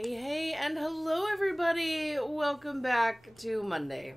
Hey, hey, and hello, everybody. Welcome back to Monday.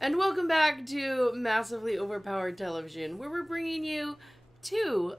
And welcome back to Massively Overpowered Television, where we're bringing you two,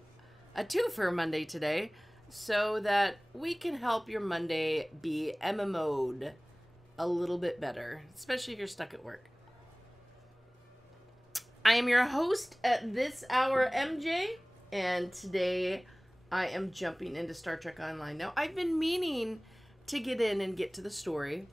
a two for Monday today, so that we can help your Monday be MMO'd a little bit better, especially if you're stuck at work. I am your host at this hour, MJ, and today I am jumping into Star Trek Online. Now, I've been meaning to get in and get to the story,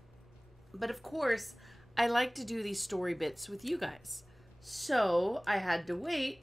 but of course, I like to do these story bits with you guys. So, I had to wait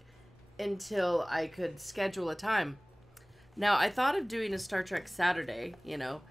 until I could schedule a time. Now, I thought of doing a Star Trek Saturday, you know,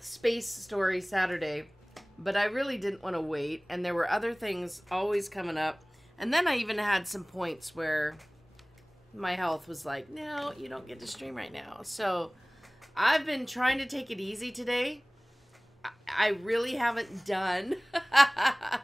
space story Saturday, but I really didn't want to wait, and there were other things always coming up. And then I even had some points where my health was like, no, you don't get to stream right now. So I've been trying to take it easy today. I- really haven't done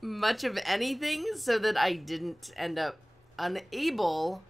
much of anything so that I didn't end up unable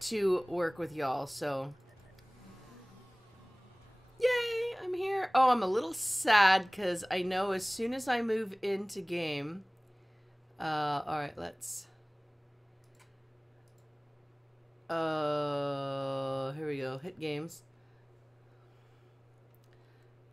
to work with y'all. So yay, I'm here. Oh, I'm a little sad because I know as soon as I move into game. Uh, all right, let's. Uh, here we go. Hit games.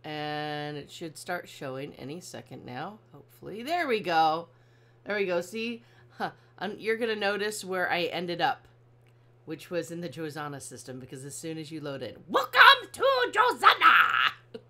And it should start showing any second now, hopefully. There we go. There we go. See? Huh. You're going to notice where I ended up, which was in the Drozana system, because as soon as you load it, welcome to Drozana!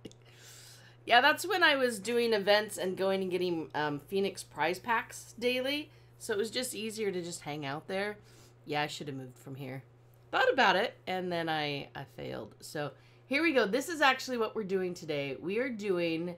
yeah, that's when I was doing events and going and getting um, Phoenix prize packs daily. So it was just easier to just hang out there. Yeah, I should have moved from here. Thought about it, and then I, I failed. So here we go. This is actually what we're doing today. We are doing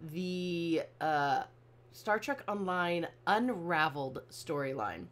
the uh, Star Trek Online Unraveled storyline.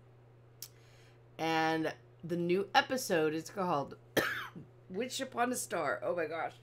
And the new episode is called Wish Upon a Star. Oh my gosh.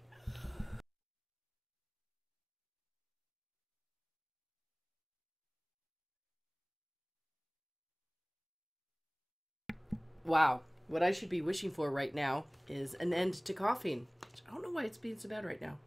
Wow. What I should be wishing for right now is an end to coughing. I don't know why it's being so bad right now.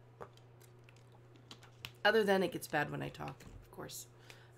Other than it gets bad when I talk, of course.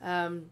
Um,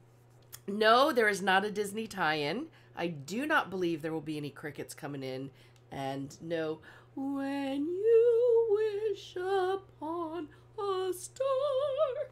no, there is not a Disney tie-in. I do not believe there will be any crickets coming in. And no, when you wish upon a star.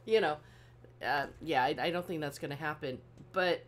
You know, uh, yeah, I, I don't think that's going to happen. But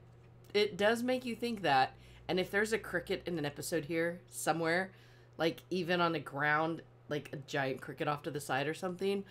it does make you think that. And if there's a cricket in an episode here somewhere, like even on the ground, like a giant cricket off to the side or something,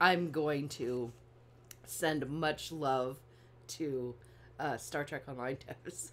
I'm going to send much love to uh, Star Trek Online devs.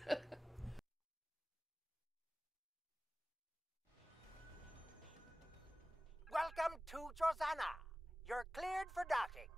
Welcome to Drozana. You're cleared for docking.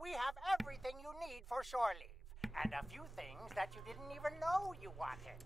We have everything you need for shore leave, and a few things that you didn't even know you wanted.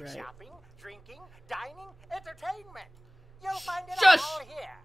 Right. Shopping, drinking, dining, entertainment. You'll find it Shush. all here.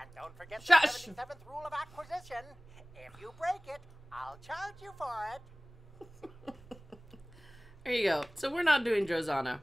And don't forget Shush. the 77th rule of acquisition. If you break it, I'll charge you for it. There you go. So we're not doing Drozana.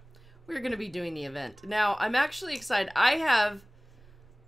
We're going to be doing the event. Now, I'm actually excited. I have.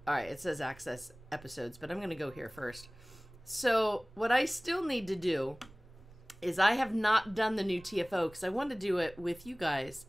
All right, it says access episodes, but I'm going to go here first. So, what I still need to do is I have not done the new TFO because I want to do it with you guys,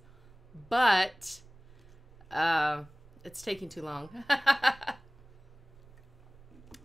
but uh, it's taking too long.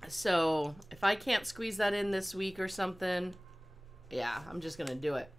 so, if I can't squeeze that in this week or something, yeah, I'm just going to do it.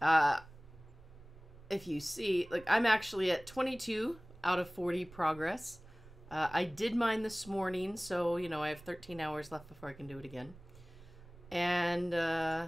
Uh if you see like i'm actually at 22 out of 40 progress. Uh, i did mine this morning so you know i have 13 hours left before i can do it again. And uh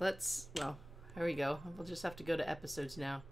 let's well here we go. We'll just have to go to episodes now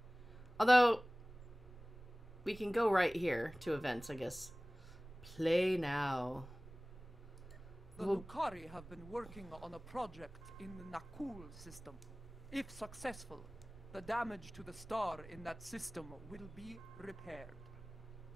although we can go right here to events i guess play now The Lukari have been working on a project in the Nakul system. If successful, the damage to the star in that system will be repaired.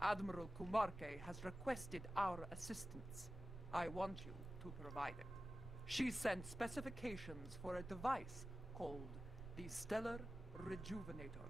Admiral Kuumaarke has requested our assistance. I want you to provide it. She sent specifications for a device called the Stellar Rejuvenator.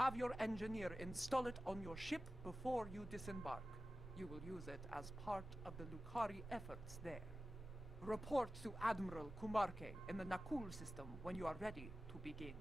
Have your engineer install it on your ship before you disembark. You will use it as part of the Lukari efforts there. Report to Admiral Kuumaarke in the Nakul system when you are ready to begin.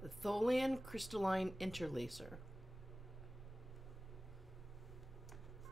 The Tholian crystalline interlacer.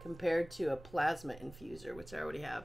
Compared to a plasma infuser, which I already have.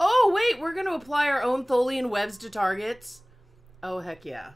Oh, wait, we're going to apply our own Tholian webs to targets. Oh, heck yeah.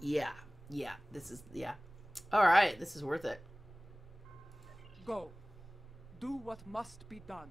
Yeah, yeah, this is, yeah. All right, this is worth it. Go. Do what must be done.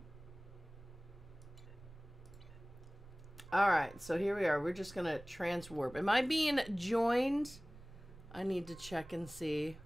All right, so here we are. We're just going to transwarp. Am I being joined? I need to check and see.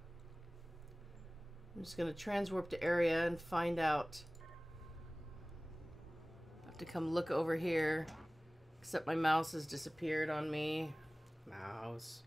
I'm just going to transwarp to area and find out. To come look over here. Except my mouse has disappeared on me. Mouse.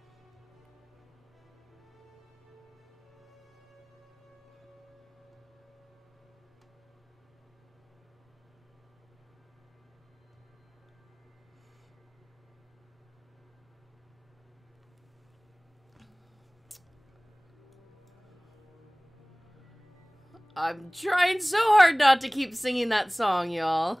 I'm trying so hard not to keep singing that song, y'all.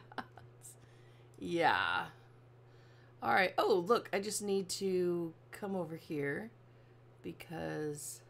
yeah. All right. Oh, look, I just need to come over here because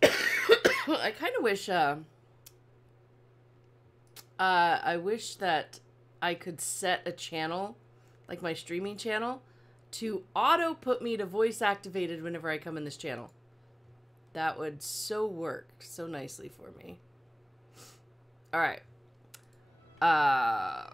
I kind of wish uh uh I wish that I could set a channel like my streaming channel to auto put me to voice activated whenever I come in this channel. That would so work so nicely for me. All right. Uh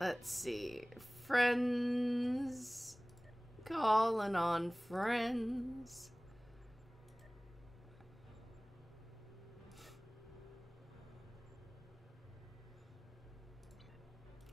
Let's see. Friends calling on friends.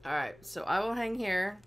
All right, so I will hang here.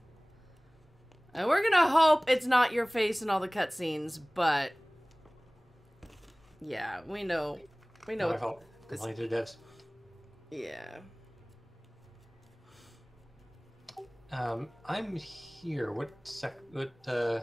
And we're gonna hope it's not your face in all the cutscenes, but yeah, we know, we know. No, I hope. this- Complain to the devs. Yeah. Um, I'm here. What sec? What uh?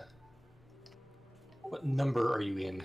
What number are you in?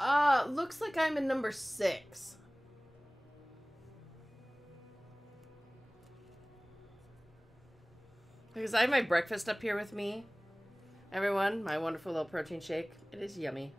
Uh, looks like I'm in number six. Because I have my breakfast up here with me. Everyone, my wonderful little protein shake. It is yummy.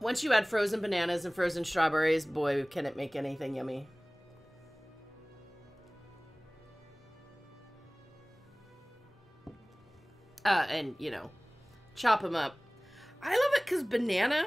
Once you add frozen bananas and frozen strawberries, boy, can it make anything yummy. Uh, and, you know, chop them up. I love it because banana.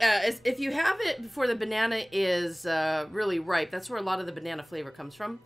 Uh, is, if you have it before the banana is uh, really ripe, that's where a lot of the banana flavor comes from.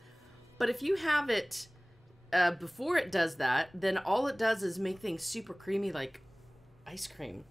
But if you have it uh, before it does that, then all it does is make things super creamy, like ice cream.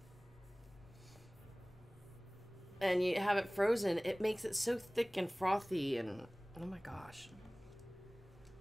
And you have it frozen, it makes it so thick and frothy, and oh my gosh.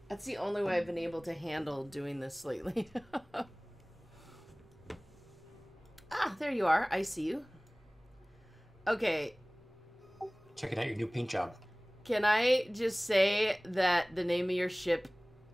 That's the only way I've been able to handle doing this lately. ah, there you are. I see you. Okay, Checking out your new paint job. can I just say that the name of your ship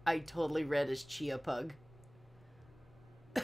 I totally read as Chia Pug?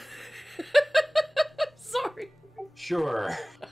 Sorry. Sure.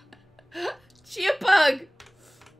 Chia Pug!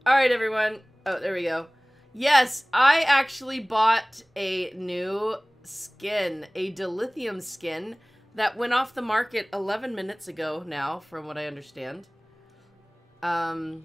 Alright, everyone. Oh, there we go. Yes, I actually bought a new skin, a dilithium skin, that went off the market 11 minutes ago now, from what I understand. Um,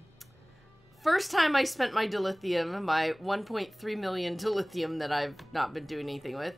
first time I spent my dilithium, my 1.3 million dilithium that I've not been doing anything with.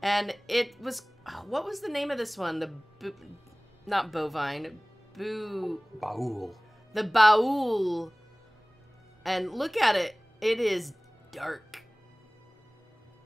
And it was, oh, what was the name of this one? The, not bovine, boo, Baul. The baul. And look at it. It is dark.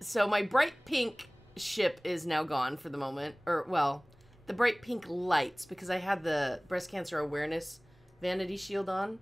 So my bright pink ship is now gone for the moment. Or, well, the bright pink lights because I had the breast cancer awareness vanity shield on.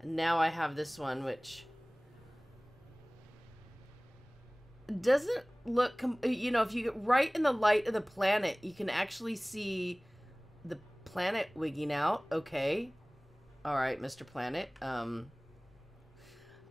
And now I have this one, which doesn't look, you know, if you get right in the light of the planet, you can actually see the planet wigging out. Okay. All right, Mr. Planet. Um,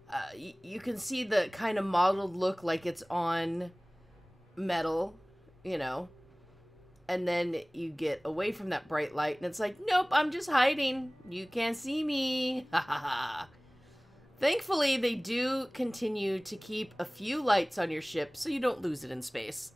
uh, you can see the kind of modeled look like it's on metal, you know. And then you get away from that bright light, and it's like, nope, I'm just hiding. You can't see me. Ha ha ha. Thankfully, they do continue to keep a few lights on your ship so you don't lose it in space.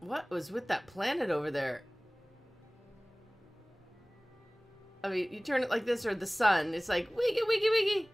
What was with that planet over there? I mean, you turn it like this or the sun. It's like, wiggy, wiggy, wiggy.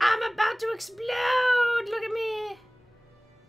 I'm about to explode. Look at me.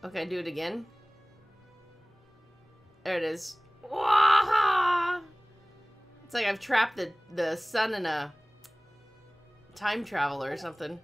Okay, do it again. There it is. Waha! It's like I've trapped the, the sun in a time travel or something.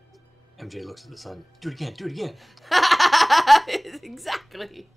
MJ looks at the sun. Do it again. Do it again. exactly.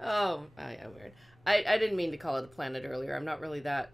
Oh, I, I weird. I, I didn't mean to call it a planet earlier. I'm not really that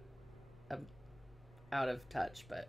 um, out of touch, but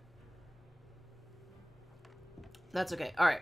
that's okay. All right.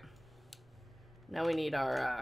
Now we need our. Uh...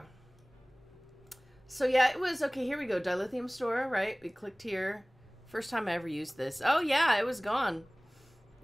So yeah, it was okay. Here we go. Dilithium store, right? We clicked here. First time I ever used this. Oh yeah, it was gone.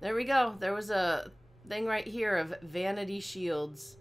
There we go. There was a thing right here of vanity shields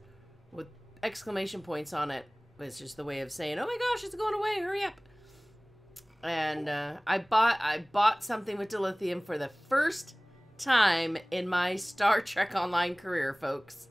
with exclamation points on it. It's just the way of saying, "Oh my gosh, it's going away! Hurry up!" And uh, I bought I bought something with dilithium for the first time in my Star Trek Online career, folks.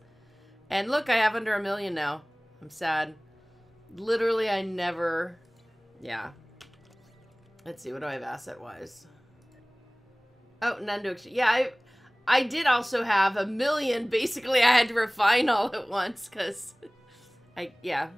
And look, I have under a million now. I'm sad. Literally, I never. Yeah. Let's see. What do I have asset wise? Oh, none to exchange. Yeah, I I did also have a million. Basically, I had to refine all at once because I yeah.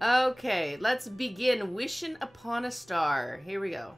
Okay, let's begin wishing upon a star. Here we go.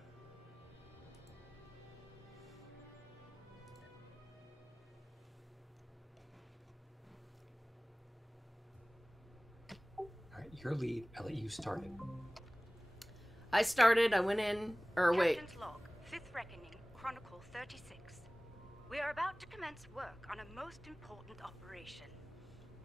Your lead. I let you start it. I started. I went in. Or wait. Captain's log, Fifth Reckoning, Chronicle 36. We are about to commence work on a most important operation.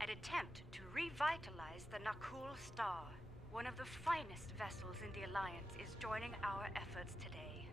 An attempt to revitalize the Nakul Star. One of the finest vessels in the Alliance is joining our efforts today.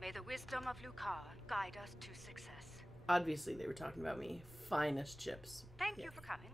May the wisdom of Lucar guide us to success. Obviously, they were talking about me. Finest chips. Thank Yeah. you for coming.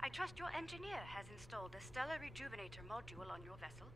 I trust your engineer has installed a stellar rejuvenator module on your vessel.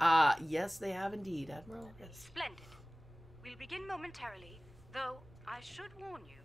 Ah, yes, they have indeed, Admiral. Yes. Splendid. We'll begin momentarily, though I should warn you,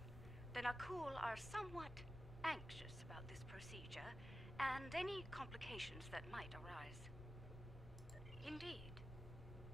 the Nakul are somewhat anxious about this procedure and any complications that might arise. Indeed.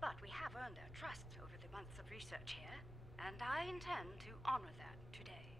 But we have earned their trust over the months of research here, and I intend to honor that today.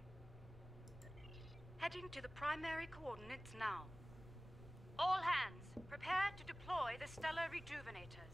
Heading to the primary coordinates now. All hands, prepare to deploy the stellar rejuvenators.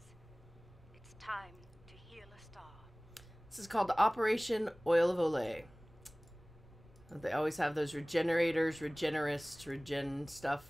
It's time to heal a star. This is called Operation Oil of Olay. They always have those regenerators, regenerists, regen stuff.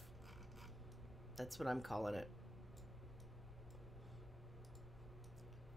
That's what I'm calling it.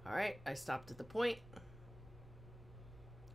Alright, I stopped at the point.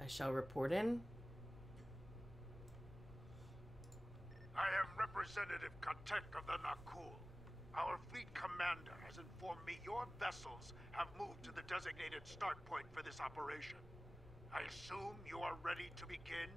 I shall report in. I am Representative Katek of the Nakul. Our fleet commander has informed me your vessels have moved to the designated start point for this operation. I assume you are ready to begin?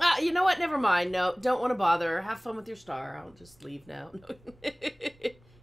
Ah, you know what? Never mind. No, don't want to bother. Have fun with your star. I'll just leave now.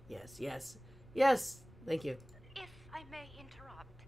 yes, yes, yes. Thank you. If I may interrupt,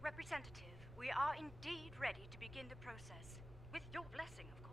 Representative, we are indeed ready to begin the process. With your blessing, of course.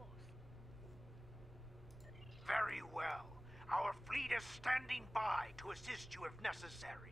Very well. Our fleet is standing by to assist you if necessary.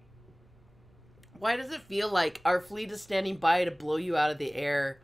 Why does it feel like our fleet is standing by to blow you out of the air,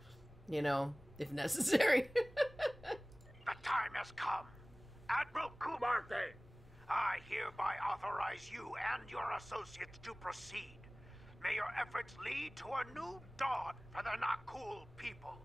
you know, if necessary? The time has come. Admiral Kuumaarke, I hereby authorize you and your associates to proceed. May your efforts lead to a new dawn for the Nakul people.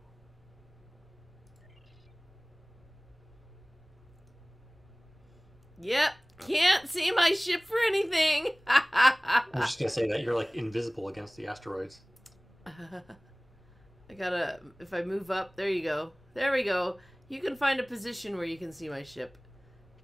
Yep, can't see my ship for anything. I was just gonna say that you're like invisible against the asteroids. I gotta, if I move up, there you go. There we go. You can find a position where you can see my ship.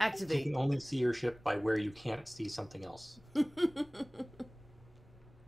Activate. You can only see your ship by where you can't see something else.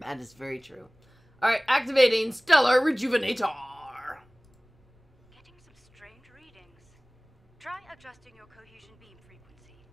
That is very true. All right, activating Stellar Rejuvenator. Getting some strange readings. Try adjusting your cohesion beam frequency.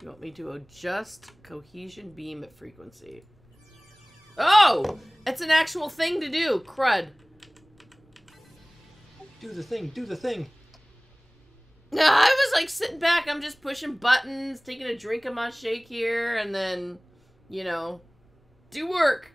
You want me to adjust cohesion beam at frequency? Oh, it's an actual thing to do. Crud. Do the thing, do the thing. No, I was like sitting back. I'm just pushing buttons, taking a drink of my shake here, and then, you know, do work.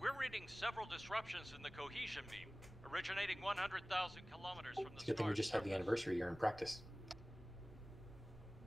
We're reading several disruptions in the cohesion beam, originating 100,000 kilometers from the It's a good thing we star's just had the anniversary year in practice.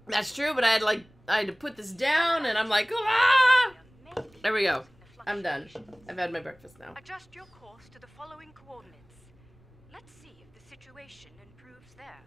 That's true, but I had like I had to put this down, and I'm like, ah! There we go. I'm done. I've had my breakfast now. Adjust your course to the following coordinates. Let's see if the situation improves there.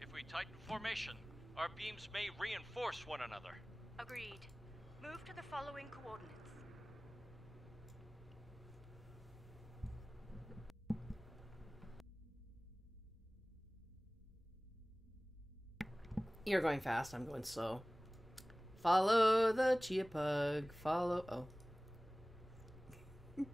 If we tighten formation, our beams may reinforce one another. Agreed. Move to the following coordinates. You're going fast. I'm going slow. Follow the chia pug. Follow. Oh.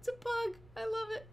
it's a pug. I love it.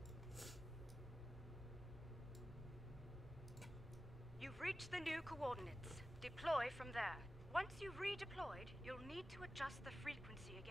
You've reached the new coordinates. Deploy from there. Once you've redeployed, you'll need to adjust the frequency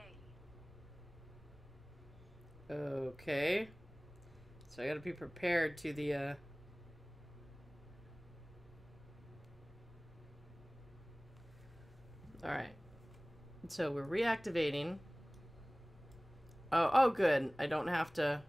again. Okay. So I gotta be prepared to the, uh... Alright. So we're reactivating. Oh, oh good. I don't have to...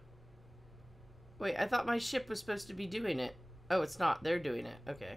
Wait, I thought my ship was supposed to be doing it. Oh, it's not. They're doing it. Okay.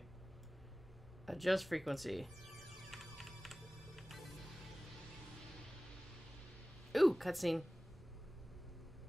Adjust frequency. Ooh, cutscene.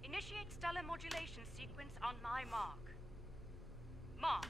Initiate stellar modulation sequence on my mark. Mark.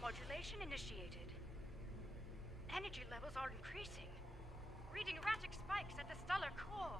Modulation initiated. Energy levels are increasing. Reading erratic spikes at the stellar core.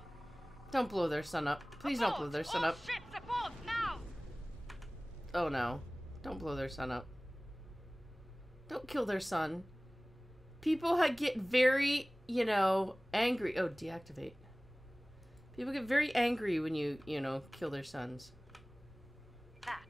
Don't blow their sun up. Please don't blow their sun All up. ships abort now! Oh no. Don't blow their sun up. Don't kill their son. People get very, you know, angry. Oh, deactivate. People get very angry when you, you know, kill their sons. That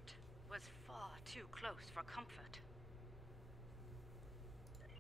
was far too close for comfort.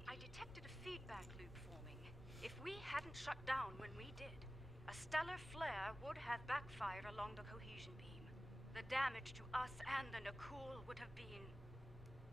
I detected a feedback loop forming. If we hadn't shut down when we did, a stellar flare would have backfired along the cohesion beam. The damage to us and the Nakul would have been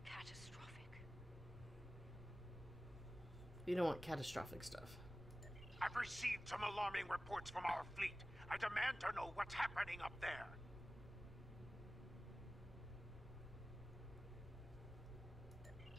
catastrophic. You don't want catastrophic stuff. I've received some alarming reports from our fleet. I demand to know what's happening up there.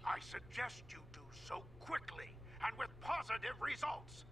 I suggest you do so quickly and with positive results.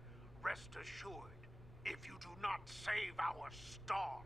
Rest assured, if you do not save our star,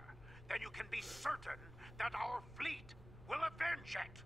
then you can be certain that our fleet will avenge it.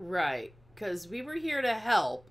Right. Because we were here to help.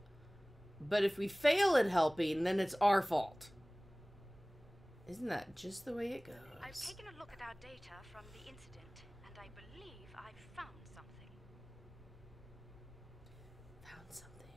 But if we fail at helping, then it's our fault. Isn't that just the way it goes? I've taken a look at our data from the incident, and I believe I've found something. Found something.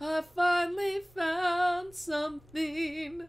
I finally found something.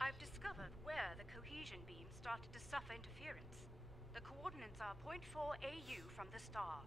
I've discovered where the cohesion beam started to suffer interference. The coordinates are 0.4 AU from the star.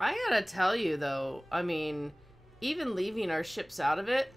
I gotta tell you though, I mean, even leaving our ships out of it,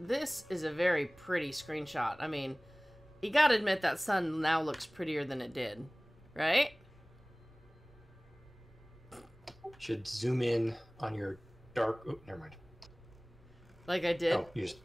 this is a very pretty screenshot. I mean, you gotta admit that sun now looks prettier than it did, right? Should zoom in on your dark. Oh, never mind. Like I did. Oh, you just.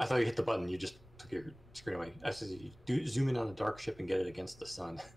I thought you hit the button. You just took your screen away. I said you do zoom in on the dark ship and get it against the sun.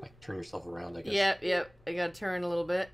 like turn yourself around. I guess. Yep, yep. I gotta turn a little bit.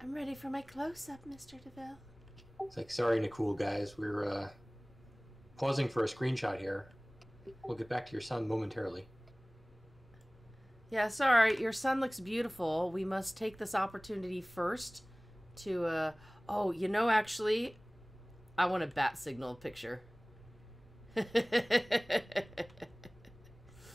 I'm ready for my close up, Mr. DeMille. It's like sorry, Nakul guys. We're uh, pausing for a screenshot here. We'll get back to your son momentarily. Yeah, sorry. Your son looks beautiful. We must take this opportunity first to uh oh, you know actually I want a bat signal picture.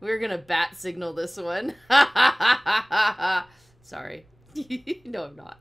We're gonna bat signal this one. Sorry. no, I'm not.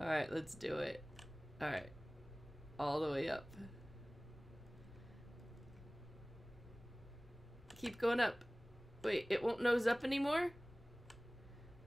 Alright, let's do it. Alright. All the way up. Keep going up. Wait, it won't nose up anymore?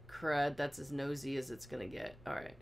Crud, that's as nosy as it's gonna get. Alright.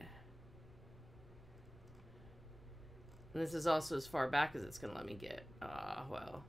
And this is also as far back as it's gonna let me get. Ah, well.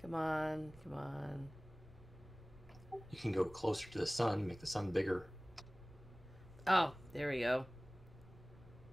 Come on, come on. You can go closer to the sun, make the sun bigger. Oh, there we go.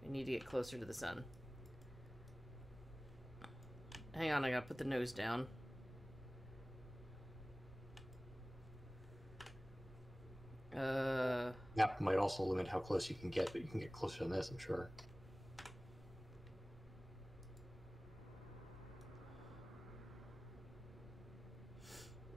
We need to get closer to the sun. Hang on, I gotta put the nose down. Uh, Map might also limit how close you can get, but you can get closer than this, I'm sure.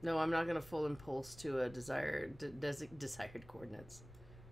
no, I'm not gonna full impulse to a desired de- desired coordinates.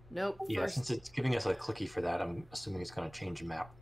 Nope. Yeah, first, since it's giving us a clicky for that, I'm assuming it's going to change the map.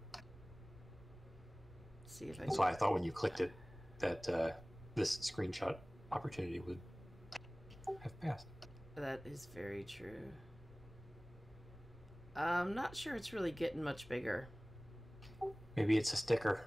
see if I That's why I thought when you clicked it that uh, this screenshot opportunity would have passed. That is very true. I'm not sure it's really getting much bigger. Maybe it's a sticker.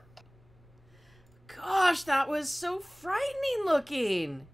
Gosh, that was so frightening looking.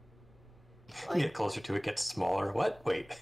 You get closer to it, gets smaller. What? Wait.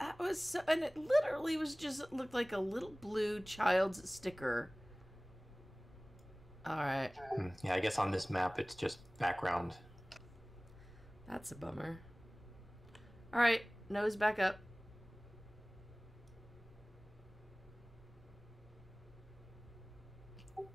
That was so, and it literally was just it looked like a little blue child's sticker. All right, Hmm, Yeah, I guess on this map it's just background. that's a bummer. All right, nose back up.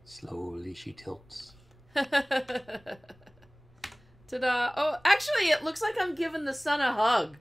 Slowly she tilts. Ta-da! Oh, actually, it looks like I'm giving the sun a hug.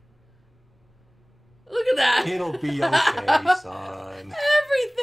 Look at that. It'll be okay, son.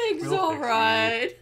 Everything's all right.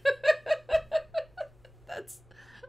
that's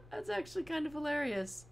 that's actually kind of hilarious.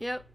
Yep.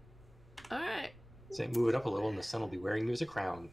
All right. Say move it up a little, and the sun will be wearing you as a crown.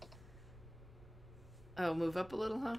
Oh, move up a little, huh?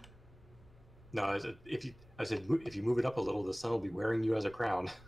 No, I said, if you, I said if you move it up a little, the sun will be wearing you as a crown.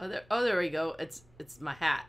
Oh, there. Oh, there we go. It's it's my hat,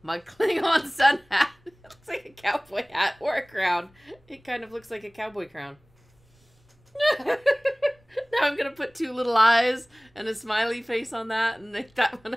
my Klingon sun hat. it looks like a cowboy hat or a crown. It kind of looks like a cowboy crown. now I'm gonna put two little eyes and a smiley face on that, and make that one.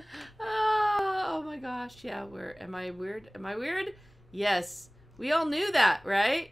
Ah, oh my gosh! Yeah, where am I weird? Am I weird? Yes, we all knew that, right?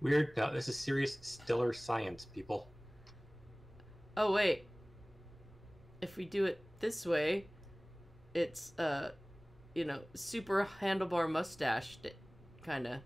Weird. No, this is serious stellar science, people. Oh wait. If we do it this way, it's uh, you know, super handlebar mustache, kind of.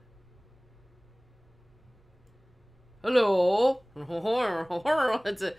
Hello. it's a,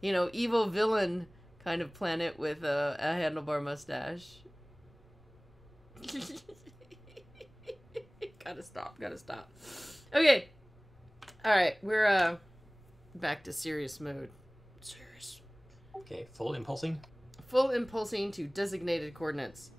you know, evil villain kind of planet with a, a handlebar mustache. gotta stop. Gotta stop. Okay. All right, we're uh back to serious mode. Serious. Okay, full impulsing. Full impulsing to designated coordinates.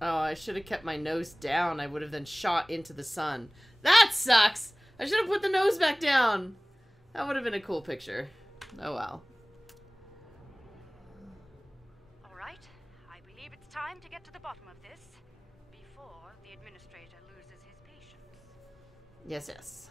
Oh, I should have kept my nose down. I would have then shot into the sun. That sucks! I should have put the nose back down. That would have been a cool picture. Oh well. All right, I believe it's time to get to the bottom of this before the administrator loses his patience. Yes, yes.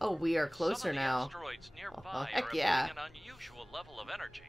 Oh, we are closer Some of the now. asteroids nearby Oh, heck are yeah. an unusual level of energy.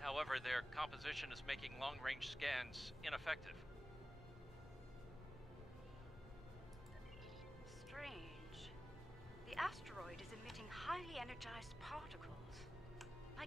However, their composition is making long-range scans ineffective. Strange. The asteroid is emitting highly energized particles,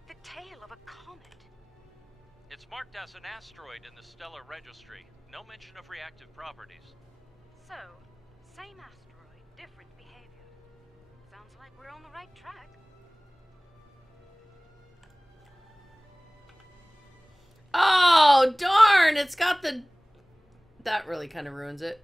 like the tail of a comet. It's marked as an asteroid in the stellar registry. No mention of reactive properties. So, same asteroid, different behavior. Sounds like we're on the right track. Oh, darn! It's got the. That really kind of ruins it.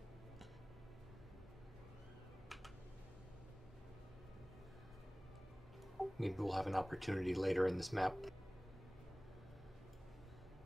Maybe we'll have an opportunity later in this map.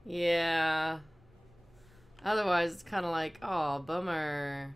Yeah. Otherwise, it's kind of like, oh, bummer.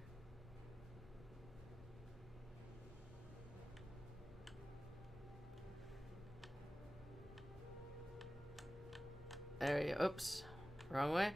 There you Oops. Wrong way.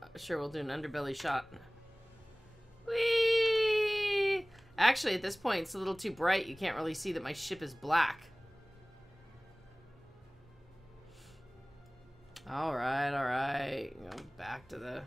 Uh, Sure, we'll do an underbelly shot. Actually, at this point, it's a little too bright. You can't really see that my ship is black. All right, all right. Go back to the.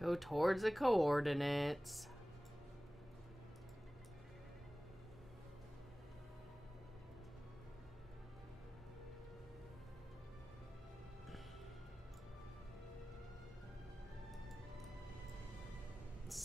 Go towards the coordinates.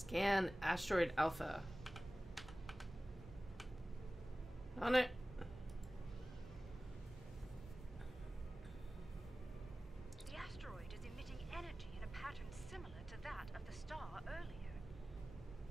Scan asteroid alpha. On it. The asteroid is emitting energy in a pattern similar to that of the star earlier.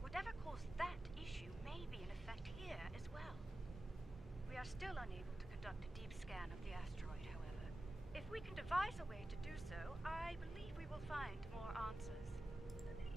Whatever caused that issue may be in effect here as well. We are still unable to conduct a deep scan of the asteroid, however. If we can devise a way to do so, I believe we will find more answers.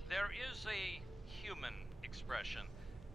There is a human expression.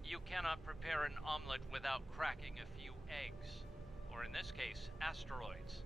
You cannot prepare an omelet without cracking a few eggs. Or in this case, asteroids.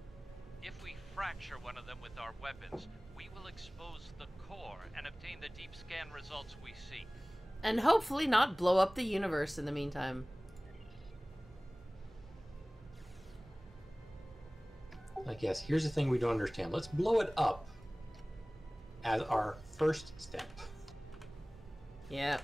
If we fracture one of them with our weapons, we will expose the core and obtain the deep scan results we seek. And hopefully not blow up the universe in the meantime. Like, yes, here's the thing we don't understand. Let's blow it up as our first step. Yep.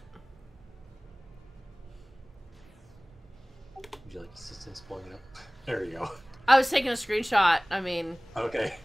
Would you like assistance blowing it up? There you go. I was taking a screenshot. I mean, Okay.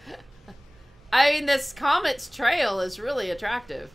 I mean, this comet's trail is really attractive.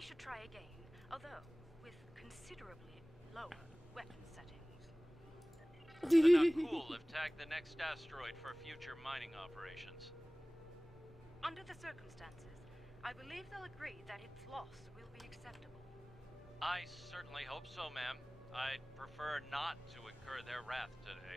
We should try again, although with considerably lower weapon settings. The Nakul have tagged the next asteroid for future mining operations. Under the circumstances, I believe they'll agree that its loss will be acceptable. I certainly hope so, ma'am. I'd prefer not to incur their wrath today.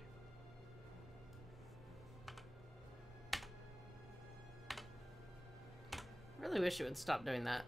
Really wish it would stop doing that.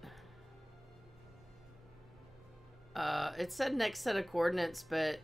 Uh, it said next set of coordinates, but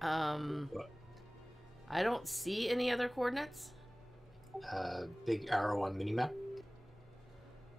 um, I don't see any other coordinates. Uh, big arrow on minimap.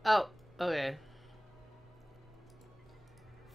Oh, okay.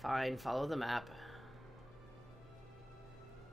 Fine, follow the map.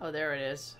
Oh, there it is.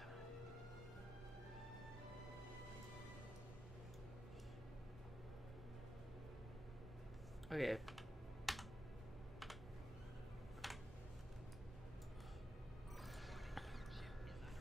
Okay.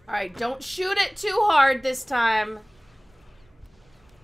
Alright, don't shoot it too hard this time.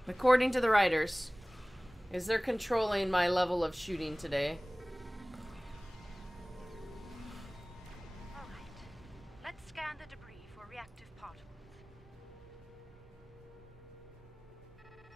According to the writers. Is they're controlling my level of shooting today. All right. Let's scan the debris for reactive particles.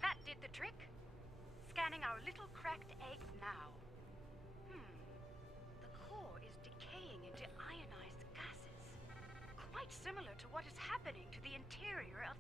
That did the trick. Scanning our little cracked egg now.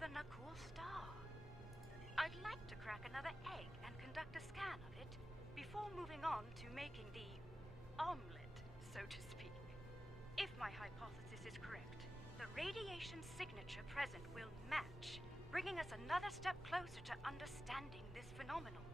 The Nakul star. I'd like to crack another egg and conduct a scan of it before moving on to making the omelet, so to speak. If my hypothesis is correct, the radiation signature present will match, bringing us another step closer to understanding this phenomenon.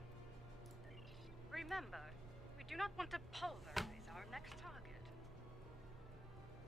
Remember, we do not want to pulverize our next target.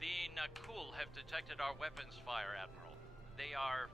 The Nakul have detected our weapons fire, Admiral. They are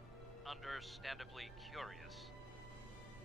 understandably curious.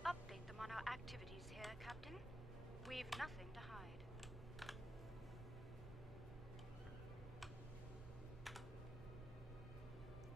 Update them on our activities here, Captain. We've nothing to hide.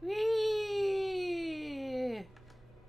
Whee!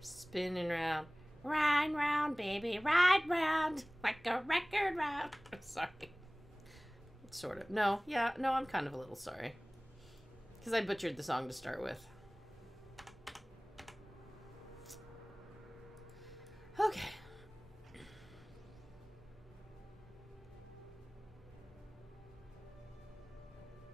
Spinning round. Ride round, baby, ride round like a record round. sorry. Sort of. No, yeah, no, I'm kind of a little sorry. Because I butchered the song to start with. Okay.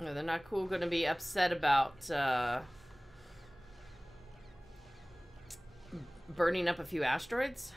No, they're not cool gonna be upset about uh, burning up a few asteroids.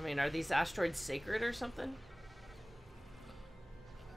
I mean, are these asteroids sacred or something?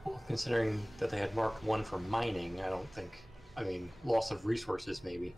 Well, considering that they had marked one for mining, I don't think. I mean, loss of resources, maybe.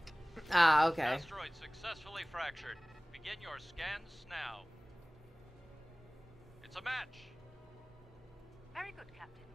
Ah, okay. Asteroid successfully fractured. Begin your scans now. It's a match. Very good, Captain.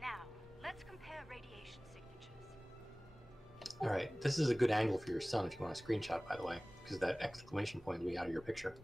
Now, let's compare radiation signatures. All right, this is a good angle for your son if you want a screenshot, by the way, because that exclamation point will be out of your picture.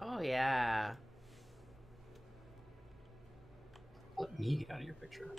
Oh, yeah. Let me get out of your picture.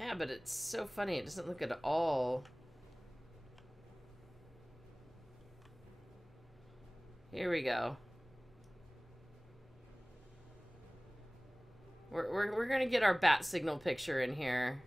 Yeah, but it's so funny. It doesn't look at all. Here we go. We're, we're, we're gonna get our bat signal picture in here.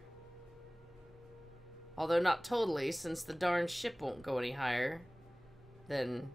Although not totally, since the darn ship won't go any higher than...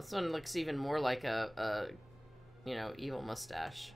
this one looks even more like a, a you know, evil mustache.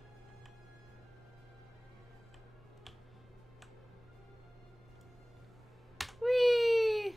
Whee!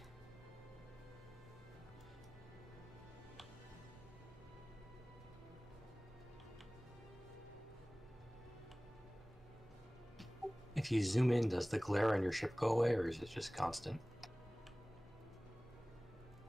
If you zoom in, does the glare on your ship go away, or is it just constant?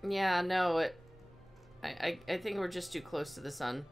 Yeah, no, it... I, I, I think we're just too close to the sun.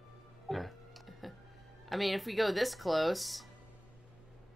Yeah. I mean, if we go this close,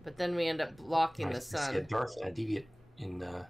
but then we end up blocking the Nice. I see sun. Darth and a Deviant in uh,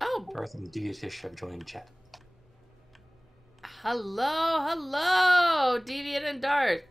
Oh, Darth and the Deviant Fish have joined chat. hello, hello, Deviant and Dart.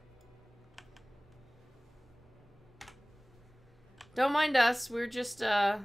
Don't mind us. We're just uh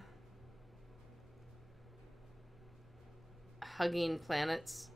hugging planets.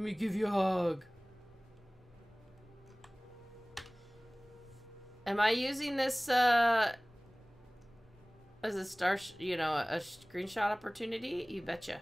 Let me give you a hug. Am I using this uh as a star, you know, a screenshot opportunity? You betcha.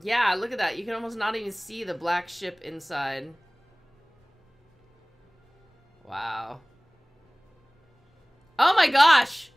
Yeah, look at that. You can almost not even see the black ship inside. Wow. Oh my gosh!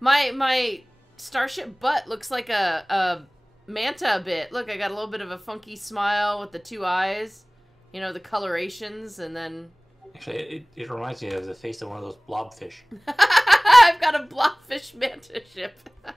My my starship butt looks like a a manta a bit. Look, I got a little bit of a funky smile with the two eyes. You know, the colorations and then Actually, it, it reminds me of the face of one of those blobfish. I've got a blobfish manta ship.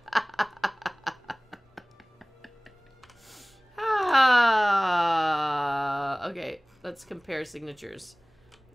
ah, okay, let's compare signatures.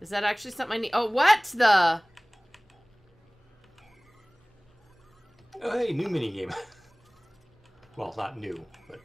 Is that actually something I need? Oh, what the? Oh, hey, new minigame. well, not new, but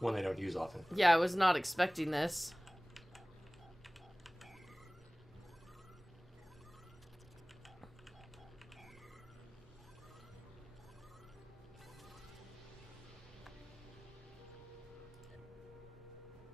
one they don't use often. Yeah, I was not expecting this.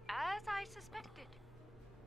As I suspected,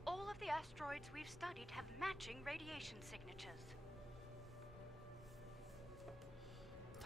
all of the asteroids we've studied have matching radiation signatures.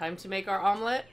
Time to make our omelet.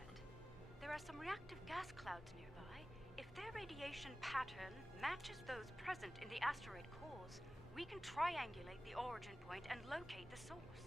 There are some reactive gas clouds nearby. If their radiation pattern matches those present in the asteroid cores, we can triangulate the origin point and locate the source.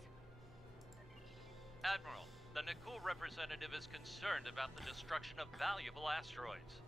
Admiral, the Nakul representative is concerned about the destruction of valuable asteroids.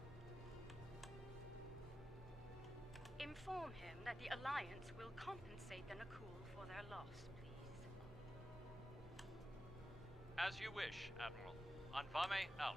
Inform him that the Alliance will compensate the Nakul for their loss, please. As you wish, Admiral. Anfame out.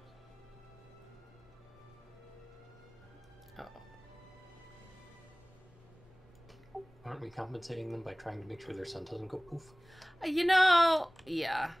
Oh. Aren't we compensating them by trying to make sure their sun doesn't go poof? Uh, You know, yeah.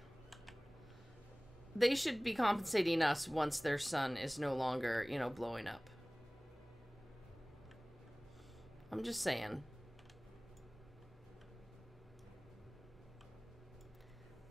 they should be compensating us once their sun is no longer, you know, blowing up. I'm just saying.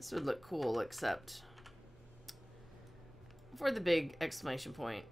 This would look cool, except for the big exclamation point.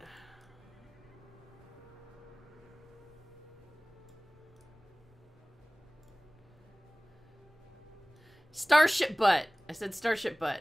Starship butt. I said starship butt.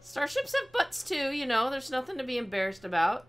Starships have butts too, you know. There's nothing to be embarrassed about.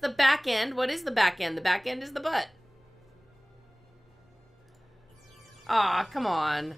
The back end. What is the back end? The back end is the butt. Ah, come on.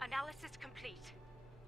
Analysis complete.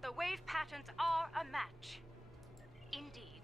The wave patterns are a match. Indeed.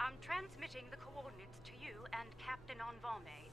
I'm transmitting the coordinates to you and Captain Envame.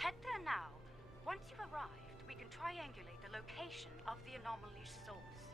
Head there now. Once you've arrived, we can triangulate the location of the anomaly's source.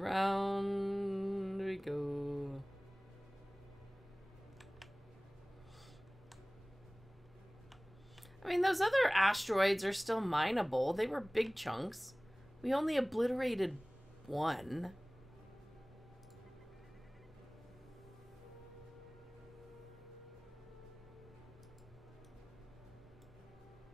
Round we go. I mean, those other asteroids are still mineable. They were big chunks. We only obliterated one.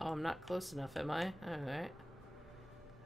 Oh, I'm not close enough, am I? Alright.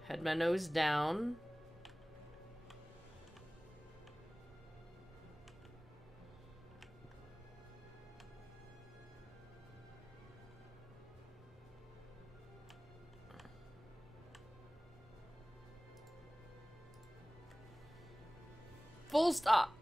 Head my nose down. Full stop.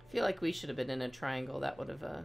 I feel like we should have been in a triangle. That would have, uh...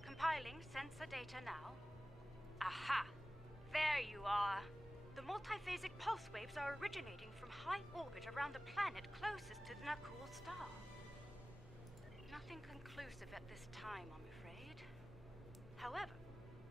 Compiling sensor data now. Aha! There you are. The multiphasic pulse waves are originating from high orbit around the planet closest to the Nakul star. Nothing conclusive at this time, I'm afraid. However,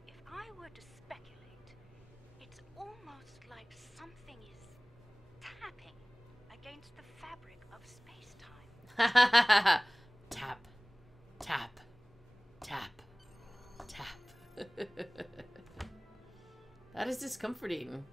if I were to speculate, almost like something is tapping against the fabric of space-time. tap, tap, tap, tap. that is discomforting.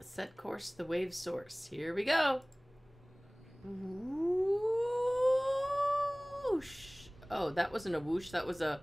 Set course the wave source. Here we go. Whoosh. Oh, that wasn't a whoosh. That was a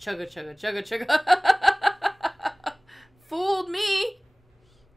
chugga chugga chugga chugga. Fooled me.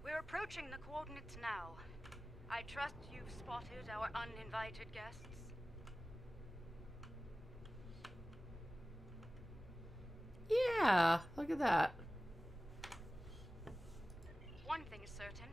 We're approaching the coordinates now. I trust you've spotted our uninvited guests. Yeah, look at that. One thing is certain.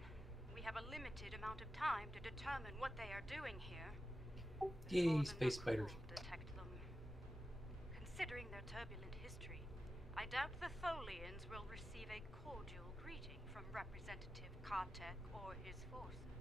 We have a limited amount of time to determine what they are doing here. Yay, space spiders. detect them. Considering their turbulent I doubt the Tholians will receive a cordial greeting from Representative Kartek or his forces.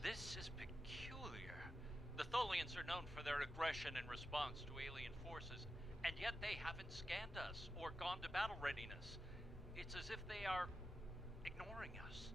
This is peculiar. The Tholians are known for their aggression in response to alien forces, and yet they haven't scanned us or gone to battle readiness. It's as if they are ignoring us.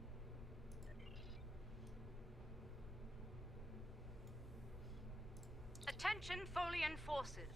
Attention, Tholian forces.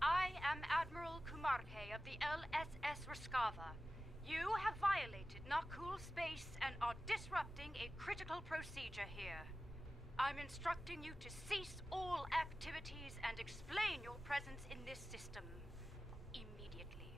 I am Admiral Kuumaarke of the LSS Raskava. You have violated Nakul space and are disrupting a critical procedure here. I'm instructing you to cease all activities and explain your presence in this system. Immediately.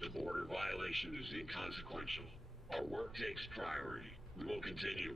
The border violation is inconsequential. Our work takes priority. We will continue.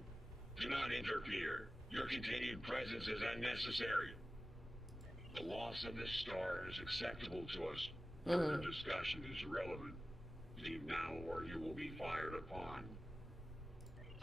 Do not interfere. Your continued presence is unnecessary. The loss of this star is acceptable to us. Mm-hmm. Further discussion is irrelevant. Leave now or you will be fired upon.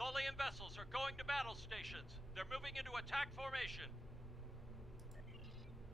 Tholian vessels are going to battle stations. They're moving into attack formation.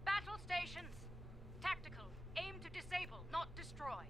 Battle stations. Tactical. Aim to disable, not destroy.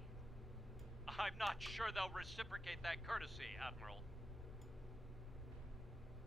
I'm not sure they'll reciprocate that courtesy, Admiral.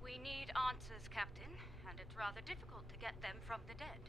We need answers, Captain, and it's rather difficult to get them from the dead.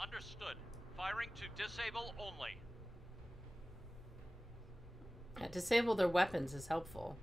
Understood. Firing to disable only. Yeah, disable their weapons is helpful.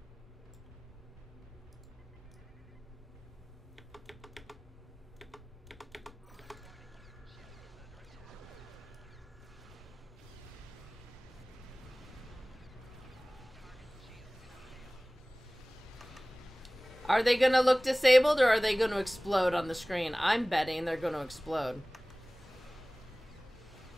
Are they going to look disabled or are they going to explode on the screen? I'm betting they're going to explode.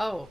Oh.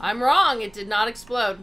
I'm wrong. It did not explode.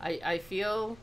I I feel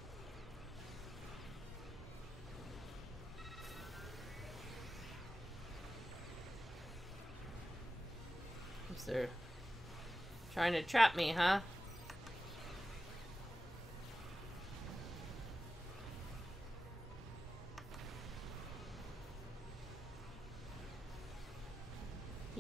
Oops, they're trying to trap me, huh?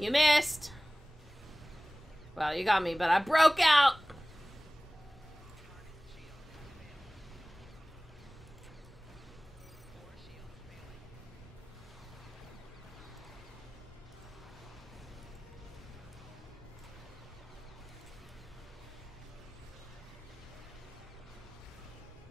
You missed. Well, you got me, but I broke out.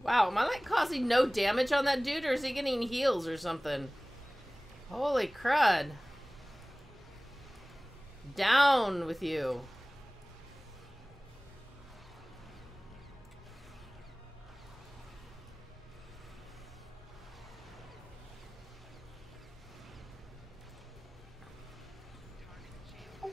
Wow, am I like causing no damage on that dude or is he getting heals or something? Holy crud. Down with you.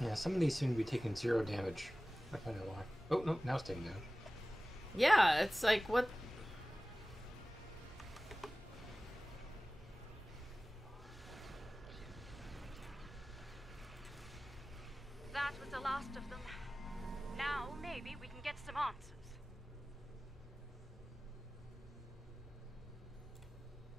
Yeah, some of these seem to be taking zero damage. I don't know why. Oh, no, now it's taking damage. Yeah, it's like what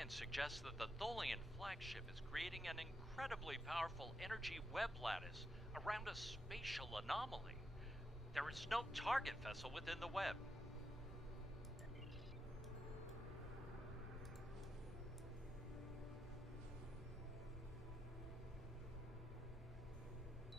Preliminary scans suggest that the Tholian flagship is creating an incredibly powerful energy web lattice around a spatial anomaly. There is no target vessel within the web.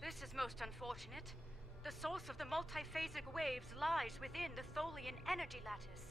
This is most unfortunate. The source of the multiphasic waves lies within the Tholian energy lattice.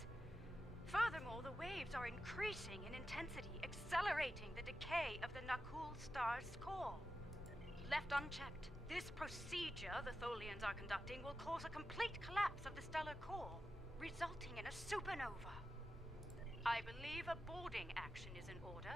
Furthermore, the waves are increasing in intensity, accelerating the decay of the Nakul star's core. Left unchecked, this procedure the Tholians are conducting will cause a complete collapse of the stellar core, resulting in a supernova. I believe a boarding action is in order.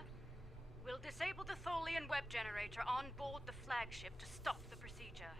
We'll disable the Tholian web generator on board the flagship to stop the procedure.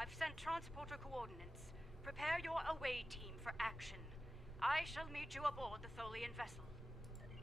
I've sent transporter coordinates. Prepare your away team for action. I shall meet you aboard the Tholian vessel.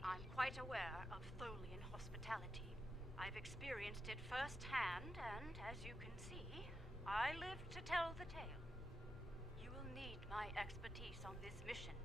I'm quite aware of Tholian hospitality. I've experienced it firsthand, and as you can see, I live to tell the tale. You will need my expertise on this mission.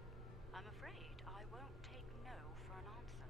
I'm afraid I won't take no for an answer.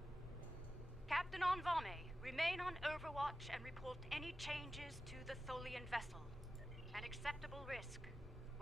Captain Onvame, remain on Overwatch and report any changes to the Tholian vessel. An acceptable risk.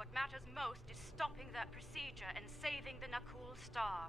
What matters most is stopping that procedure and saving the Nakul Star.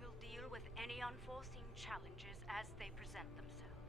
We'll deal with any unforeseen challenges as they present themselves.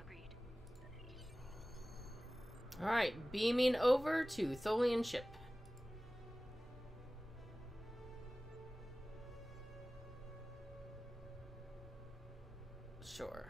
Agreed. Alright, beaming over to Tholian ship. Sure.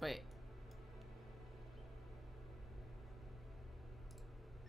Wait.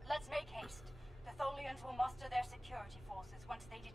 Let's make haste. The Tholians will muster their security forces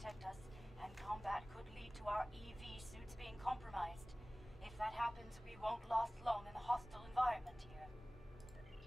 detect us, and combat could lead to our EV suits being compromised. If that happens, we won't last long in the hostile environment here.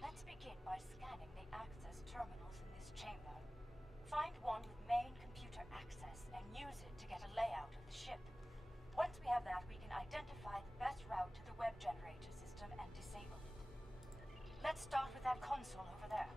Let's begin by scanning the access terminals in this chamber. Find one with main computer access and use it to get a layout of the ship. Once we have that, we can identify the best route to the web generator system and disable it. Let's start with that console over there.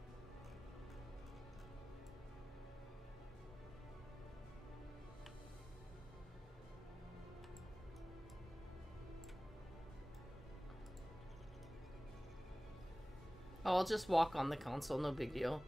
Oh, I'll just walk on the console, no big deal.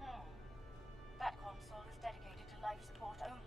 Hmm. That console is dedicated to life support only.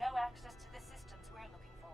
No access to the systems we're looking for.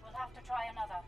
We'll have to try another.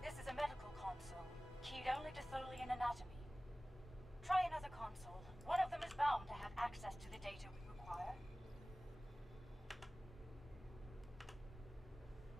This is a medical console, keyed only to Tholian anatomy. Try another console. One of them is bound to have access to the data we require.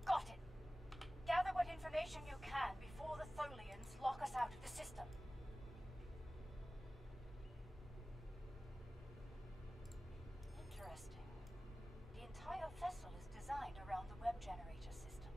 Got it. Gather what information you can before the Tholians lock us out of the system. Interesting. The entire vessel is designed around the web generator system.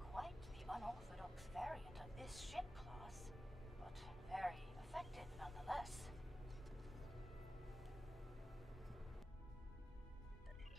Quite the unorthodox variant of this ship class, but very effective nonetheless.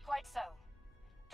Quite so.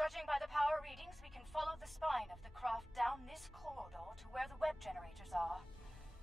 Judging by the power readings, we can follow the spine of the craft down this corridor to where the web generators are.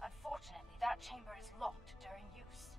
Unfortunately, that chamber is locked during use.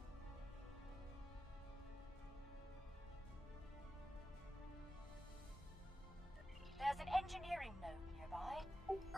There's an engineering node nearby.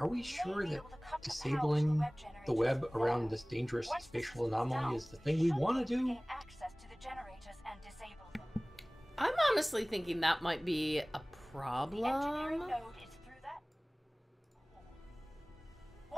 Are we sure that disabling the web around this dangerous spatial anomaly is the thing we want to do? Access to the generators and disable them. I'm honestly thinking that might be a The engineering problem. node is through that.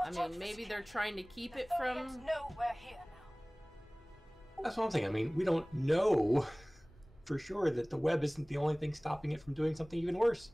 I mean, maybe they're trying to keep it from. know we're here now. That's what I'm saying. I mean, we don't know for sure that the web isn't the only thing stopping it from doing something even worse.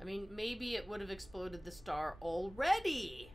I mean, maybe it would have exploded the star already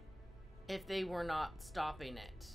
if they were not stopping it.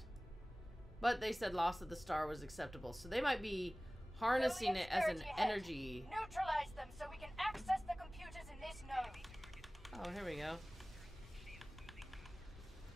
But they said loss of the star was acceptable, so they might be harnessing it as an Security ahead. energy. Neutralize them so we can access the computers in this node. Oh, here we go.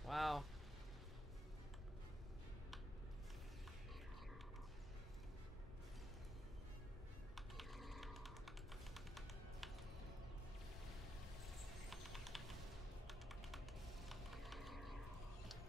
Wow.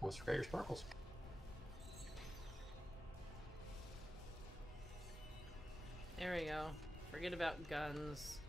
Almost forgot your sparkles. Forget about guns.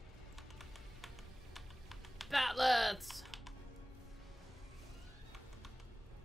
Bat'leths!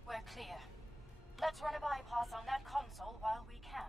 We're clear. Let's run a bypass on that console while we can.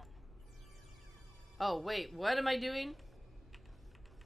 Oh, wait, what am I doing?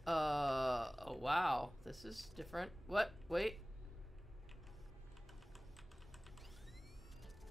Uh, oh, wow. This is different. What? Wait.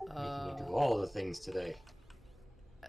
Making Uh, you do all the things today.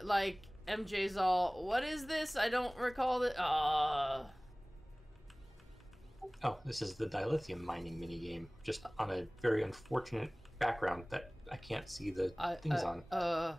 like, MJ's all, what is this? I don't recall that. Uh, Oh, this is the dilithium mining minigame, just on a very unfortunate background that I can't see the I, things uh, on. Uh,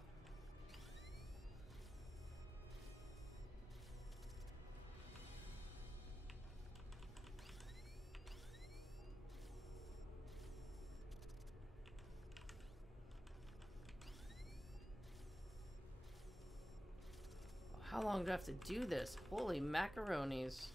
long do I have to do this? Holy macaronis.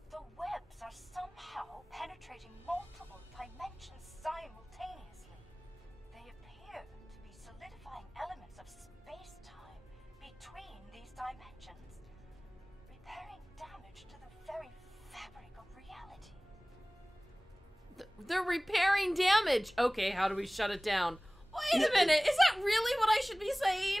They're repairing damage. Okay, how do we shut it down? Wait a minute. Is that really what I should be saying?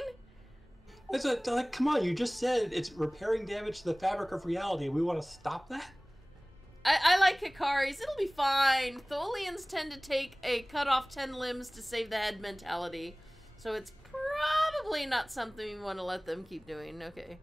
That's a, like, come on, you just said it's repairing damage to the fabric of reality. We want to stop that? I, I like Hikari's. It'll be fine. Tholians tend to take a cut off 10 limbs to save the head mentality. So it's probably not something we want to let them keep doing. Okay.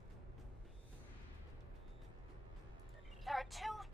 There are two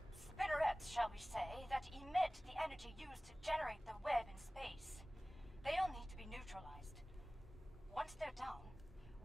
shall we say, that emit the energy used to generate the web in space. They'll need to be neutralized. Once they're down,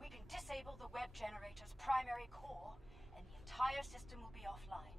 we can disable the web generator's primary core, and the entire system will be offline.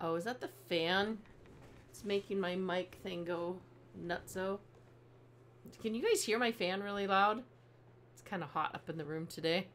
Oh, is that the fan? It's making my mic thing go nutso. Can you guys hear my fan really loud? It's kind of hot up in the room today.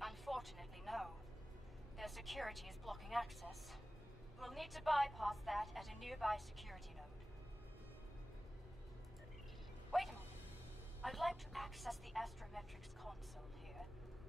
Unfortunately, security is blocking access. We'll need to bypass that at a nearby security node. Wait a moment. I'd like to access the astrometrics console here.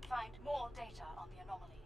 Find more data on the anomaly.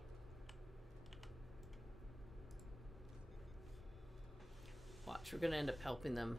Watch, we're gonna end up helping them.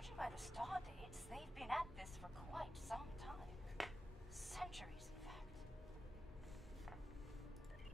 Judging by the star dates, they've been at this for quite some time. Centuries, in fact.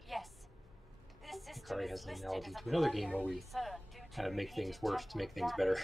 Yes. This system Hikari is has an listed analogy to another game where we concern due to kind of make things worse to make things temporal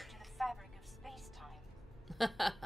better.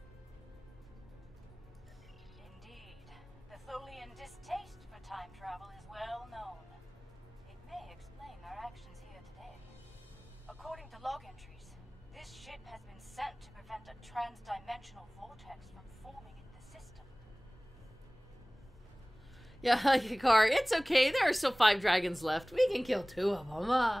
yeah, Hikar, it's okay. There are still five dragons left. We can kill two of them. Uh.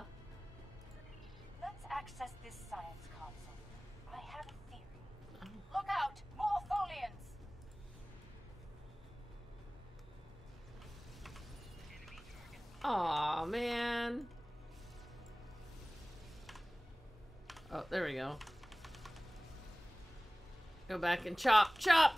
Let's access this science console. I have a theory. Look out! More Tholians! Aw, man. Oh, there we go. Go back and chop, chop!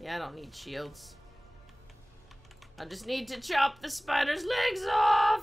Yeah, I don't need shields. I just need to chop the spider's legs off!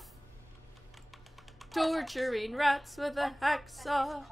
Torturing rats with a hacksaw.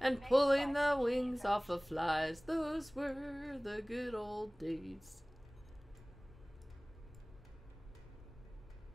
And pulling the wings off of flies. Those were the good old days.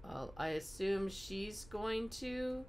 Well, I assume she's going to.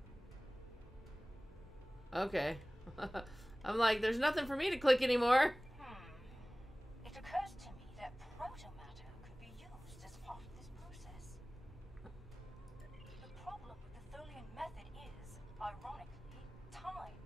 Okay. I'm like, there's nothing for me to click anymore. Hmm. It occurs to me that protomatter could be used as part of this process. The problem with the Tholian method is, ironically, time.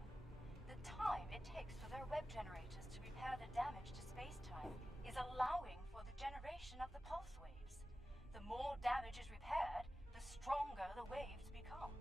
The time it takes for their web generators to repair the damage to space-time is allowing for the generation of the pulse waves. The more damage is repaired, the stronger the waves become.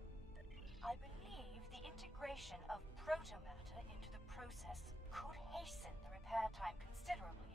I believe the integration of protomatter into the process could hasten the repair time considerably,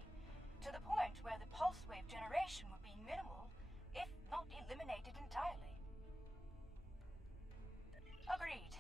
to the point where the pulse wave generation would be minimal, if not eliminated entirely. Agreed.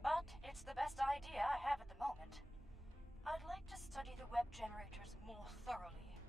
But it's the best idea I have at the moment. I'd like to study the web generators more thoroughly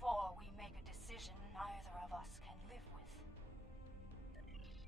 before we make a decision neither of us can live with.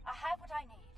I have what I need.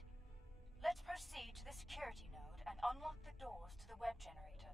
Let's proceed to the security node and unlock the doors to the web generator.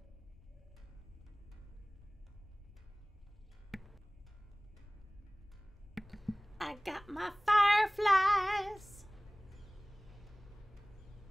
I got my fireflies.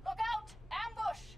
Look out! Ambush!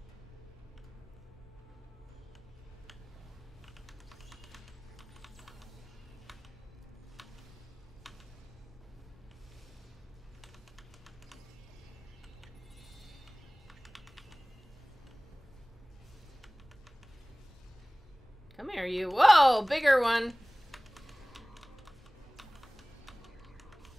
Come here, you. Whoa, bigger one.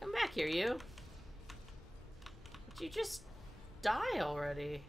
Come back here, you. Did you just die already?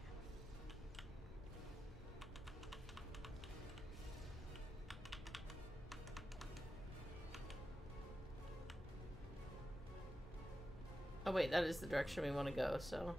Oh wait, that is the direction we want to go, so...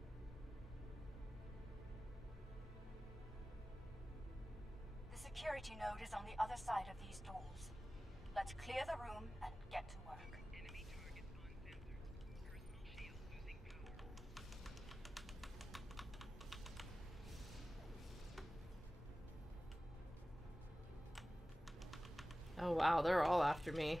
wow, they're all after me.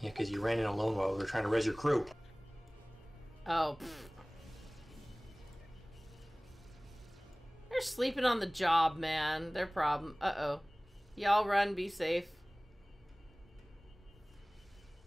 Yeah, because you ran in alone while we were trying to res your crew. Oh. They're sleeping on the job, man. Their problem. Uh oh. Y'all run, be safe.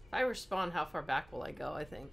If I respawn, how far back will I go? I think.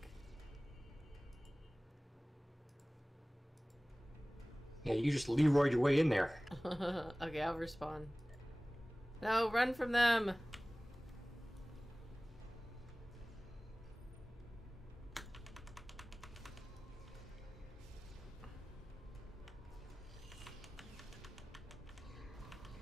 Yeah, you just Leroy your way in there. okay, I'll respawn. No, run from them.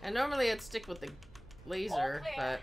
And normally I'd stick with the laser, clear.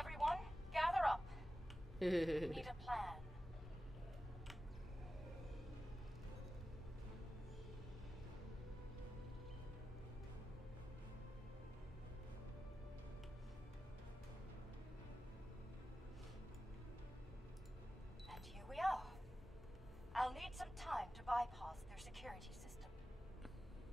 Everyone, gather up. but Need a plan.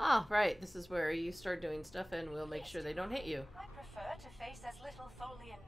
Ah, right. This is where you start doing stuff, and we'll make sure they don't hit you. I prefer to face as little Tholian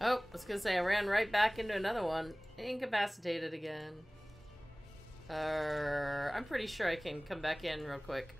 Oh, I was gonna say I ran right back into another one. Incapacitated again. Uh, I'm pretty sure I can come back in real quick.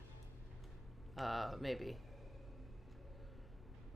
Uh, maybe.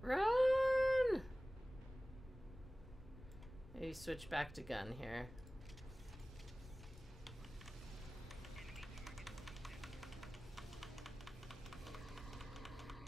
Run! Maybe switch back to gun here.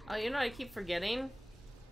Oh, you know I keep forgetting?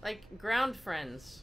Like, ground friends.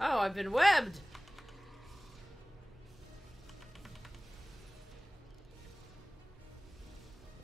Oh, I've been webbed!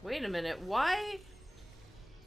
Wait a minute, why...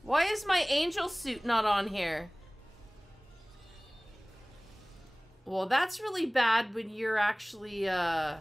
Why is my angel suit not on here? Well, that's really bad when you're actually, uh...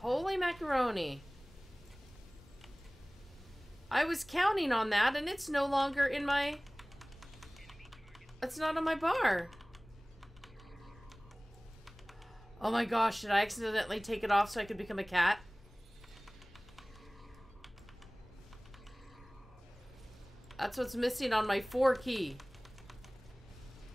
Holy macaroni. I was counting on that, and it's no longer in my... It's not on my bar. Oh my gosh, did I accidentally take it off so I could become a cat? That's what's missing on my 4 key.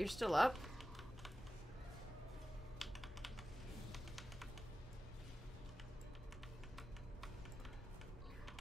You're still up?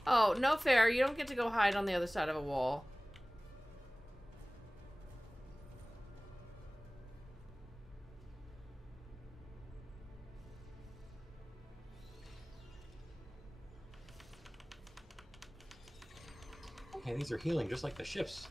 Oh, no fair. You don't get to go hide on the other side of a wall. Yeah, these are healing just like the ships.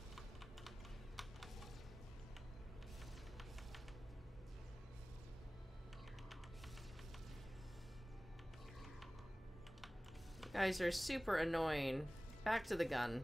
Guys are super annoying. Back to the gun.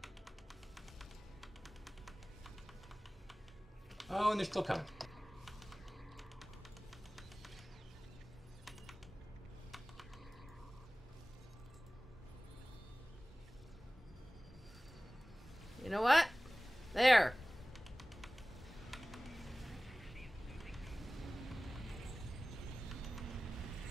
Oh, and they're still coming. You know what? There.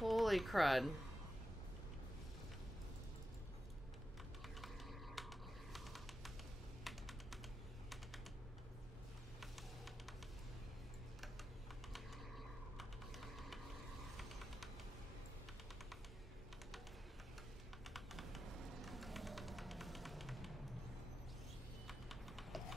Holy crud.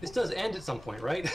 This does end at some point, right?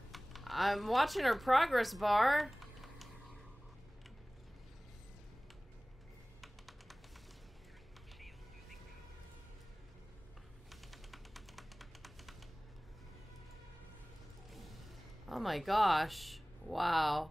I'm watching her progress bar. Oh my gosh. Wow.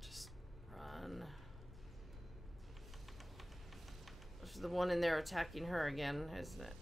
Just run. There's the one in there attacking her again, isn't it?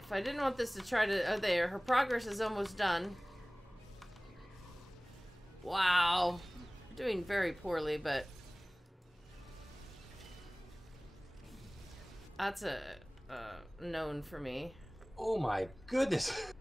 If I didn't want this to try to... Oh, there. Her progress is almost done. Wow. Doing very poorly, but... That's a... Uh, known for me. oh my goodness.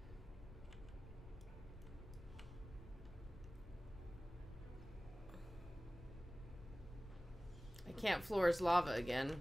I can't floor his lava again.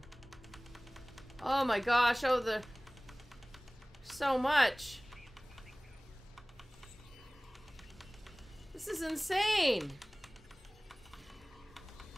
Oh my gosh, oh the... So much. This is insane.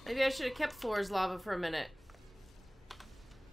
Maybe I should have kept Floor's lava for a minute.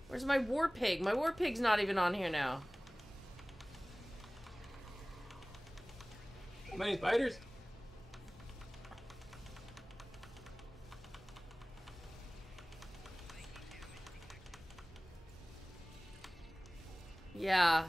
Where's my war pig? My war pig's not even on here now. Many spiders? Yeah.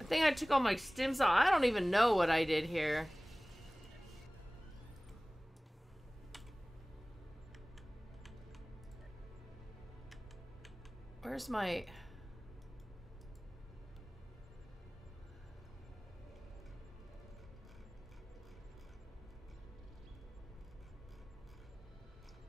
I think I took all my stims out. I don't even know what I did here. Where's my...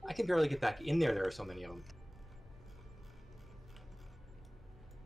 I can barely get back in there. There are so many of them.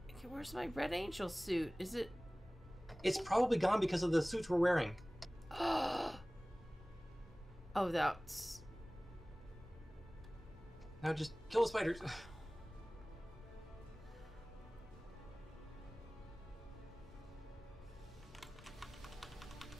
Okay, where's my Red Angel suit? Is it... It's probably gone because of the suits we're wearing. oh, that's... Now just kill the spiders.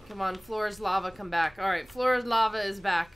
Come on, Flora's lava, come back. Alright, Flora's lava is back.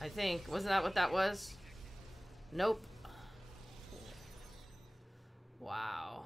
I think. Wasn't that what that was? Nope. Wow.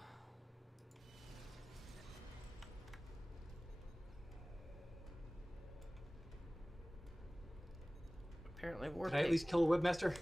Apparently war Can I at least kill the webmaster?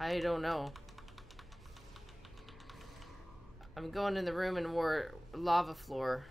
I don't know. I'm going in the room and war lava floor.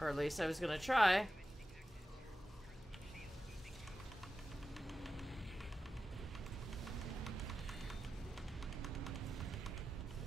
Or at least I was gonna try.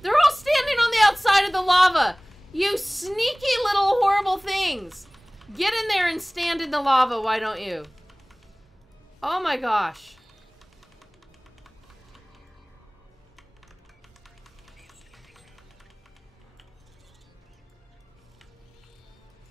They're all standing on the outside of the lava! You sneaky little horrible things! Get in there and stand in the lava, why don't you? Oh my gosh.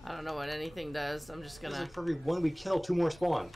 I don't know what anything does. I'm just gonna. is For every one we kill, two more spawn.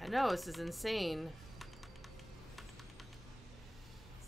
I know this is insane.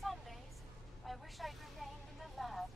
Some days, I wish I'd remained in the lab.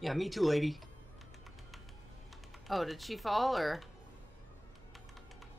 Yeah, me too, lady. Oh, did she fall or?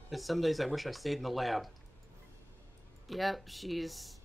And some days I wish I stayed in the lab. Yep, she's.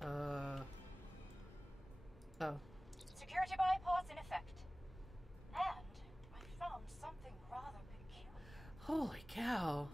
Uh. Oh. Security bypass in effect. And I found something rather peculiar. Holy cow.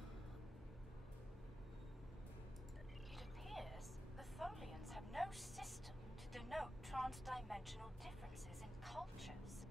It appears the Tholians have no system to denote transdimensional differences in cultures.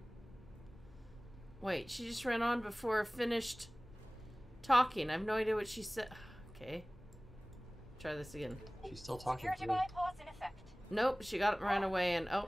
Wait, she just ran on before finished talking. I have no idea what she said. Okay. Try this again. She's still talking Security to me. bypass in effect. Nope, she got it ran oh. away and oh,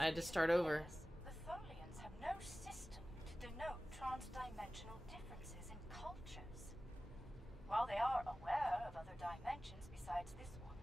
I had to start over. The Tholians have no system to denote transdimensional differences in cultures. While they are aware of other dimensions besides this one,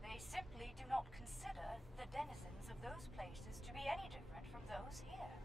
they simply do not consider the denizens of those places to be any different from those here.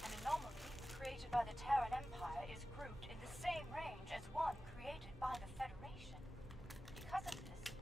An anomaly created by the Terran Empire is grouped in the same range as one created by the Federation. Because of this,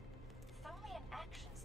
Tholian actions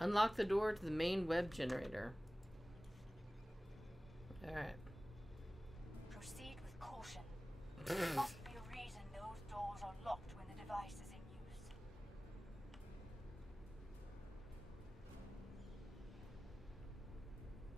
Unlock the door to the main web generator. Alright. Proceed with caution. There must be a reason those doors are locked when the device is in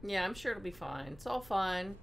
use. Yeah, I'm sure it'll be fine. It's all fine.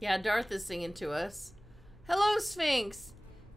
Yeah, Darth is singing to us. Hello, Sphinx!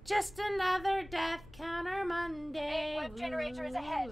Just another death counter Monday. Main web generator is ahead.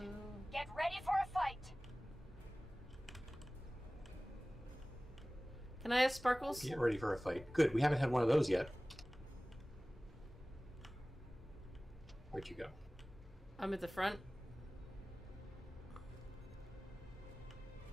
Woo. Get ready for a fight. Can I have sparkles? Get ready for a fight. Good. We haven't had one of those yet. Where'd you go? I'm at the front.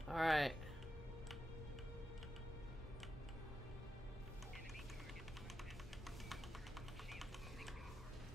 Alright.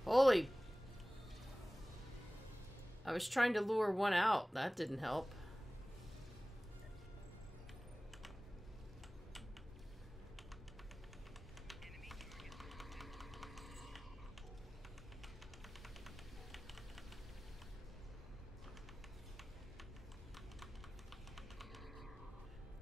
Holy. I was trying to lure one out. That didn't help.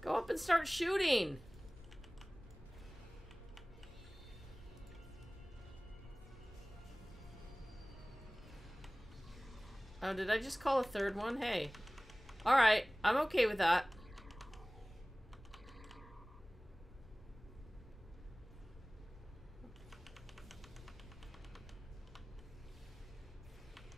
Go up and start shooting. Oh, did I just call a third one? Hey. Alright, I'm okay with that.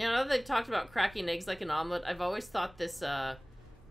You know, now they've talked about cracking eggs like an omelet, I've always thought this uh,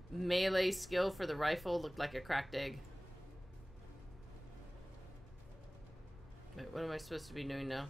melee skill for the rifle looked like a cracked egg. Wait, what am I supposed to be doing now?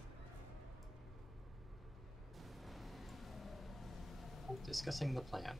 Discussing the plan.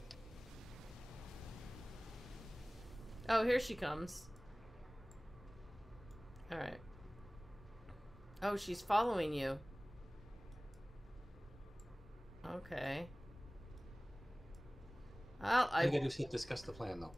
Oh, here she comes. Alright. Oh, she's following you. Okay. Well, All you I gotta do hit discuss the plan, though.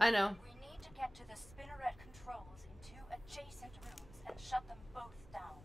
I know. We need to get to the spinneret controls in two adjacent rooms and shut them both down.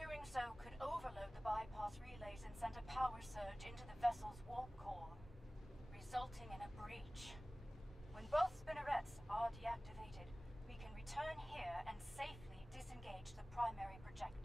Doing so could overload the bypass relays and send a power surge into the vessel's warp core, resulting in a breach. When both spinnerets are deactivated, we can return here and safely disengage the primary projector.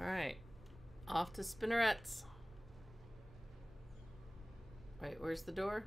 Alright. Off to spinnerets. Wait, where's the door?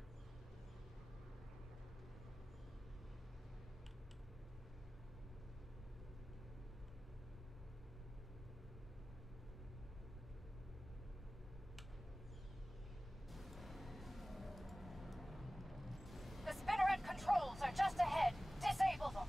The spinneret controls are just ahead. Disable them.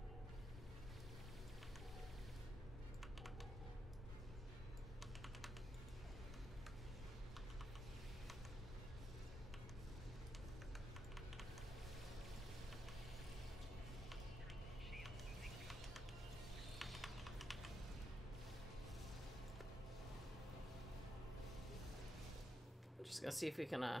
I'm just gonna see if we can, uh...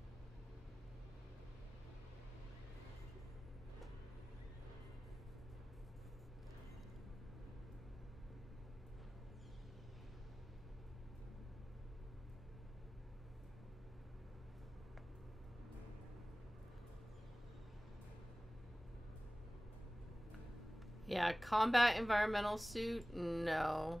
Yeah, combat environmental suit? No.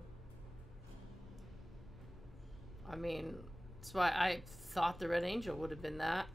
I mean, that's why I thought the Red Angel would have been that.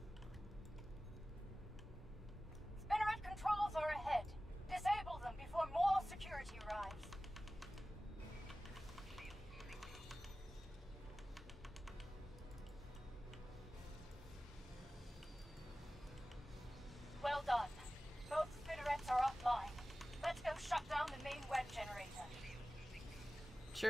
Spinneret controls are ahead. Disable them before more security arrives. Well done. Both spinnerets are offline. Let's go shut down the main web generator.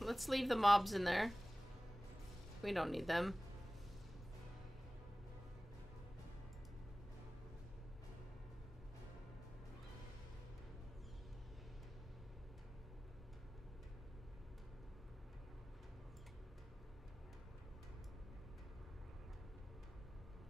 Let's leave the mobs in there. We don't need them.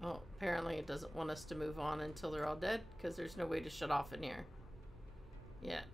Oh, apparently it doesn't want us to move on until they're all dead, because there's no way to shut off in here. Yet.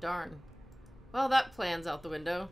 Darn. Well, that plan's out the window.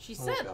She Oh, said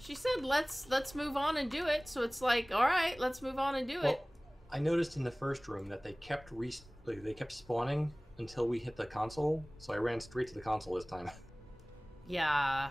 she said let's let's move on and do it. So it's like, all right, let's move on and do it. I noticed in the first room that they kept re- like, they kept spawning until we hit the console, so I ran straight to the console this time. Yeah.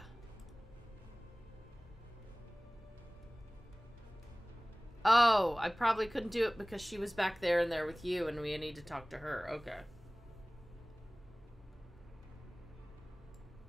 Oh, I probably couldn't do it because she was back there and there with you and we need to talk to her. Okay.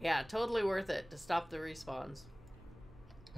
Yeah, totally worth it to stop the respawns.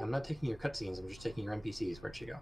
I'm not taking your cutscenes. I'm just taking your NPCs. Where'd she go?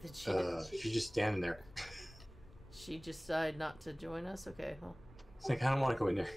Did she Uh, she's just standing there. she decided not to join us? Okay, well. It's like I don't want to go in there.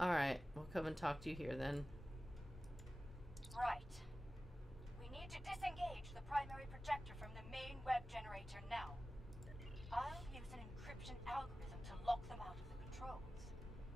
Alright, we'll come and talk to you here then. Right. We need to disengage the primary projector from the main web generator now. I'll use an encryption algorithm to lock them out of the controls.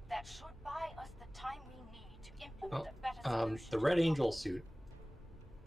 That should buy us the time we need to implement Well, a better Um, the Red Angel suit.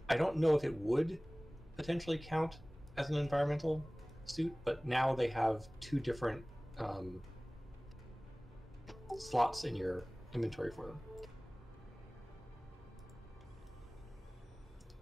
I don't know if it would potentially count as an environmental suit, but now they have two different um, slots in your inventory for them.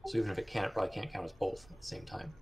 So even if it can, it probably can't count as both at the same time.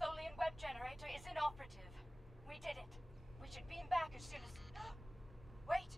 Tholian web generator is inoperative. We did it. We should beam back as soon as. Wait!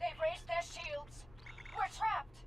They've raised their shields. We're trapped.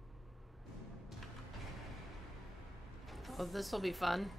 Oh, this will be fun.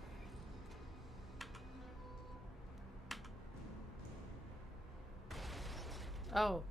Oh,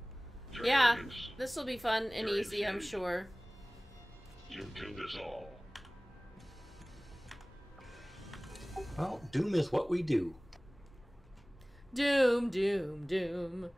yeah. This will be fun and Very easy, I'm sure. You do this all. Well, Doom is what we do. Doom, doom, doom.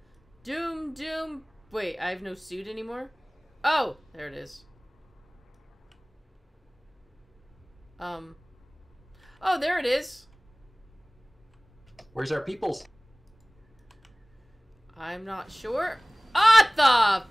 Doom, doom. Wait, I have no suit anymore? Oh, there it is. Um. Oh, there it is. Where's our peoples? I'm not sure. Ah,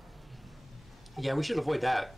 the. Yeah, we should avoid that.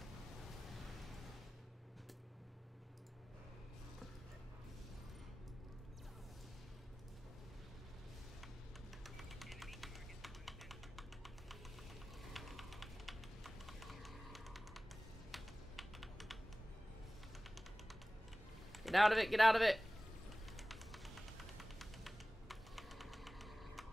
Get out of it, get out of it.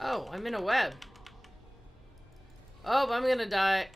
Oh, I'm in a web. Oh, I'm gonna die.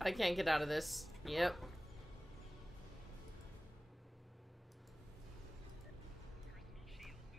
I can't get out of this. Yep.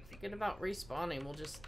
Thinking about respawning, we'll just...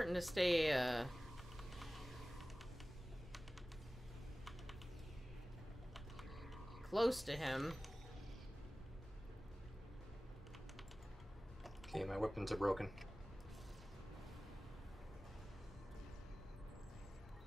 Important to stay, uh... Close to him. Okay, my weapons are broken.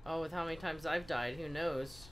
Oh, with how many times I've died, who knows?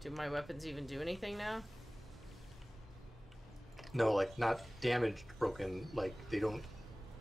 Do my weapons even do anything now? No, like not damaged, broken. Like they don't.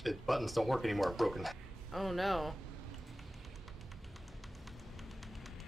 The buttons don't work anymore. Broken. Oh no.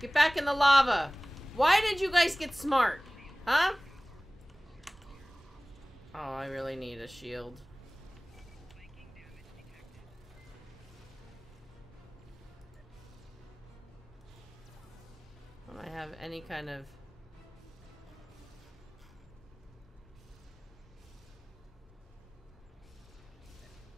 Get back in the lava! Why did you guys get smart? Huh? Oh, I really need a shield. Don't I have any kind of...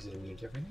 is it immune everything?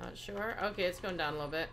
Not sure. Okay, it's going down a little bit.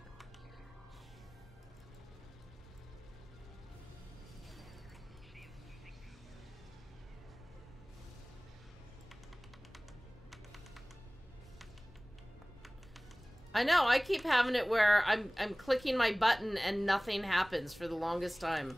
I know, I keep having it where I'm I'm clicking my button and nothing happens for the longest time.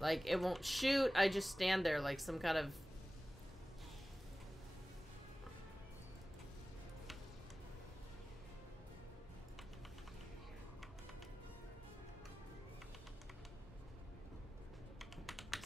Like it won't shoot, I just stand there like some kind of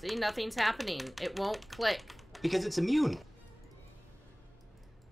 See, nothing's happening. It won't click. Because it's immune.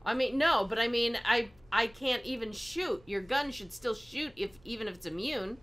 I mean, no, but I mean, I I can't even shoot. Your gun should still shoot if even if it's immune.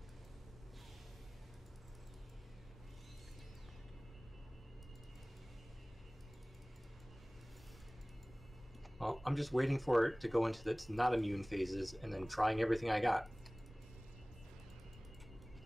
I'm just waiting for it to go into the not immune phases and then trying everything I got.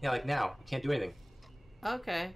Yeah, like now, you can't do anything. Okay.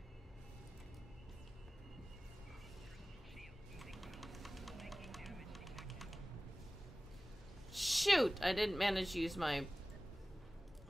Shoot! I didn't manage to use my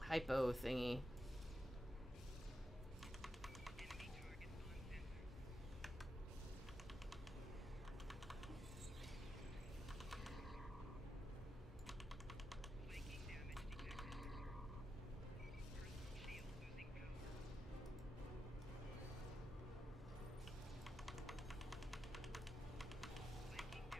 hypo thingy.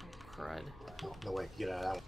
Oh, crud. Oh, no way to get out of that one.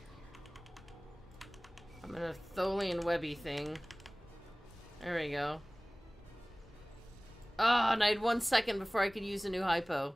I'm in a Webby thing. There we go. Oh, and I had one second before I could use a new hypo.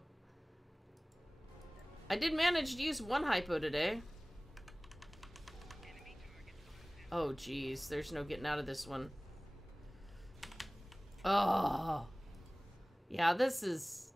I did manage to use one hypo today. Oh, jeez. There's no getting out of this one. Oh. Yeah, this is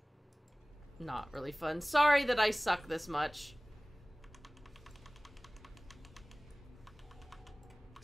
not really fun. Sorry that I suck this much.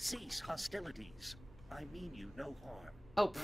Cease hostilities. I mean you no harm. Oh.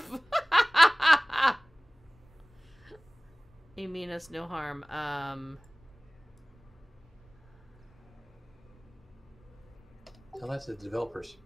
you mean us no harm. Um. Tell that to the developers.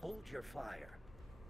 Hold your fire.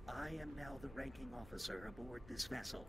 I am now the ranking officer aboard this vessel,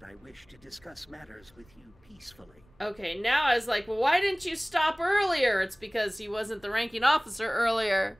and I wish to discuss matters with you peacefully. Okay, now I was like, well, why didn't you stop earlier? It's because he wasn't the ranking officer earlier.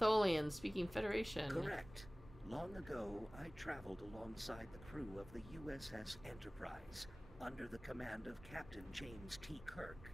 Tholian, speaking Federation. Correct. Long ago, I traveled alongside the crew of the USS Enterprise under the command of Captain James T. Kirk.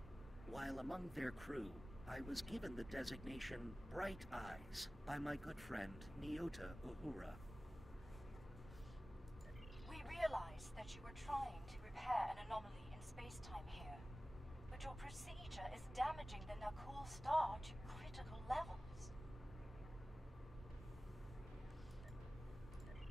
While among their crew, I was given the designation Bright Eyes by my good friend Nyota Uhura. We realized that you were trying to repair an anomaly in space-time here. but your procedure is damaging the Nakul star to critical levels.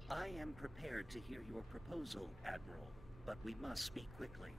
I am prepared to hear your proposal, Admiral, but we must speak quickly.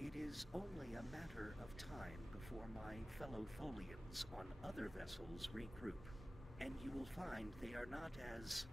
It is only a matter of time before my fellow Tholians on other vessels regroup, and you will find they are not as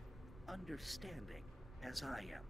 understanding as I am.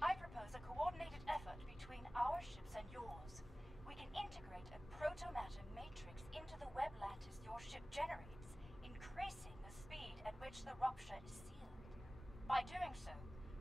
I propose a coordinated effort between our ships and yours. We can integrate a protomatter matrix into the web lattice your ship generates, increasing the speed at which the rupture is sealed. By doing so,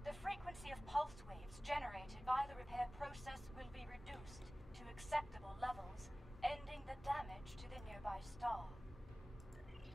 the frequency of pulse waves generated by the repair process will be reduced to acceptable levels, ending the damage to the nearby star.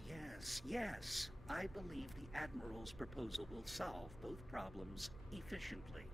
Yes, yes. I believe the Admiral's proposal will solve both problems efficiently,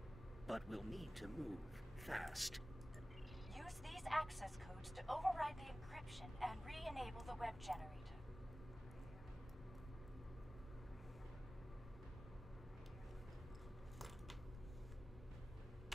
but we'll need to move fast. Use these access codes to override the encryption and re-enable the web generator.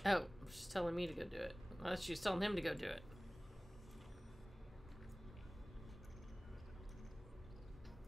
Oh, she's telling me to go do it. Well, she's telling him to go do it.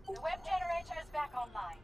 The web generator is back online.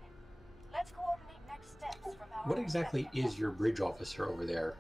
Let's coordinate next steps from our What exactly is your bridge officer over there?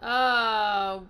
Uh,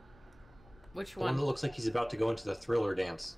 which The one one? that looks like he's about to go into the thriller dance.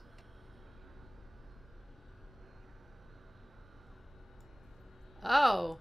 Oh.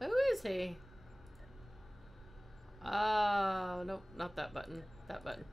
Who is he? Oh, nope, not that button. That button.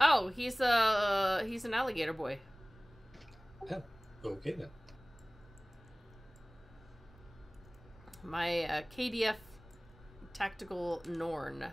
Oh, he's a he's an alligator boy. Oh, okay then. My uh, KDF tactical Norn.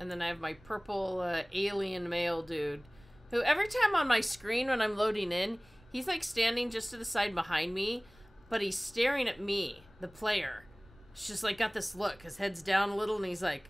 And then I have my purple uh, alien male dude, who every time on my screen when I'm loading in, he's like standing just to the side behind me, but he's staring at me, the player. It's just like got this look. His head's down a little, and he's like,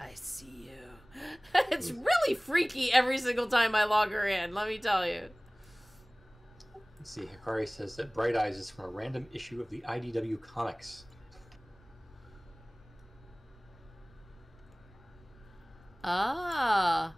"I see you." it's really freaky every single time I log her in. Let me tell you. Let's see. Hikari says that Bright Eyes is from a random issue of the IDW comics. Ah.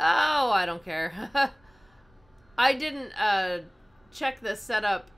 Oh, I don't care. I didn't uh check the setup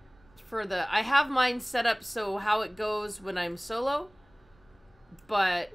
for the I have mine set up so how it goes when I'm solo. But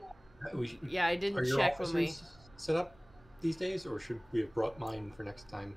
Uh, should- yeah, I didn't check when we set up these days, or should we have brought mine for next time.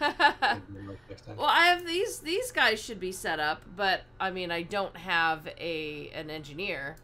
Well, I have these these guys should be set up, but I mean, I don't have a an engineer.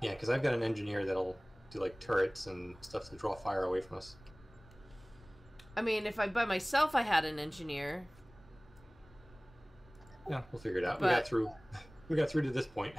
Yeah, because I've got an engineer that'll do like turrets and stuff to draw fire away from us. I mean, if I by myself I had an engineer. Yeah, we'll figure it out. we got through. We got through to this point.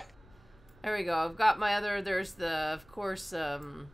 There we go. I've got my other. There's the, of course, um,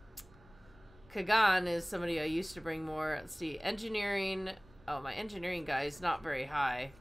Kagan is somebody I used to bring more. Let's see, engineering. Oh, my engineering guy is not very high.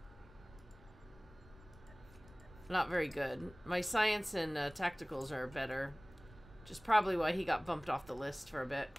Not very good. My science and uh, tacticals are better. Which is probably why he got bumped off the list for a bit.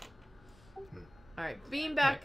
Alright, beam back.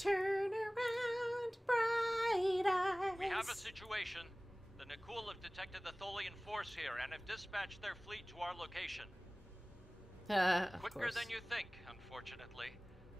Turn around, bright eyes. We have a situation. The Nakul have detected the Tholian force here and have dispatched their fleet to our location. Uh, Quicker course. than you think, unfortunately.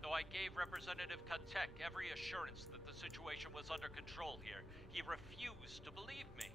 Though I gave Representative Katek every assurance that the situation was under control here, he refused to believe me.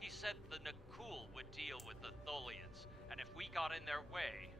He said the Nakul would deal with the Tholians, and if we got in their way,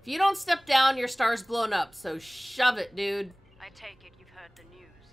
If you don't step down, your star's blown up. So shove it, dude. I take it you've heard the news.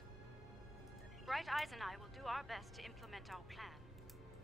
Bright Eyes and I will do our best to implement our plan.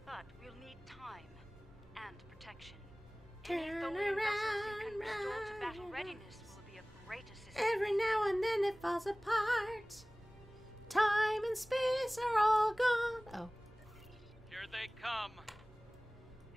But we'll need time and protection. Any Turn Tholian vessels you can around, restore to battle readiness will be of great assistance. Every now and then it falls apart. Time and space are all gone. Oh. here they come.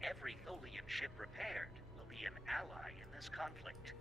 Every Tholian ship repaired will be an ally in this conflict.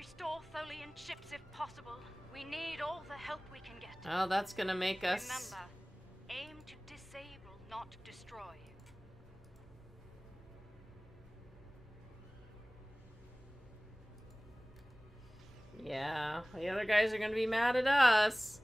Restore Tholian ships if possible. We need all the help we can get. Oh, that's gonna make us. Remember, aim to disable not destroy. Yeah, the other guys are gonna be mad at us.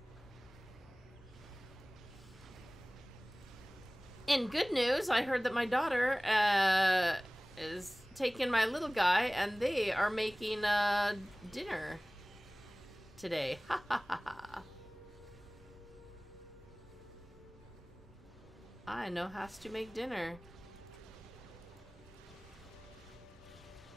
In good news, I heard that my daughter uh, is taking my little guy, and they are making uh, dinner today. Ha ha ha ha. I know how to make dinner.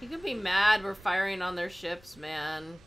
You can be mad we're firing on their ships, man.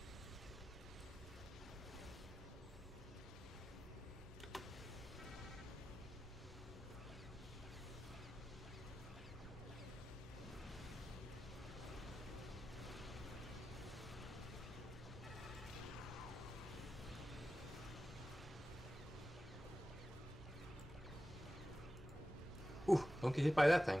Ooh, don't get hit by that thing.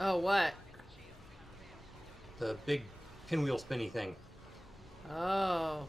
Oh, what? The big pinwheel spinny thing. Oh.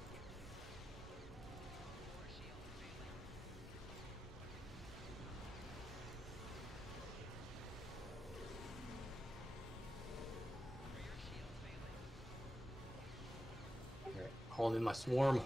Alright, calling in my swarm.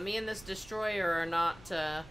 Me and this destroyer are not, uh...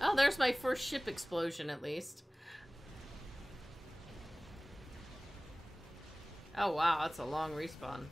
Oh, there's my first ship explosion, at least. Oh, wow, that's a long respawn.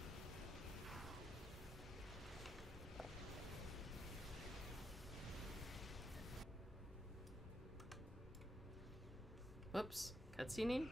Whoops. Cutscening?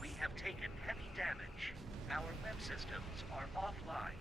We have taken heavy damage. Our web systems are offline.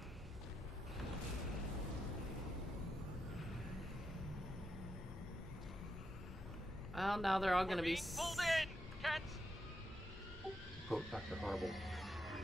Well, now they're all gonna be... Pulled in! Cats! Quote Dr. Harble.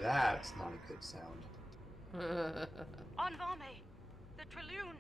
That's not a good sound. On Vame, the Trillion.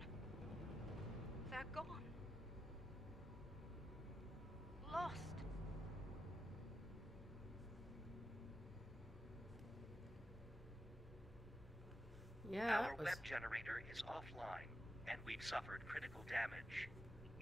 They're gone. Lost. yeah, Our was... web generator is offline, and we've suffered critical damage.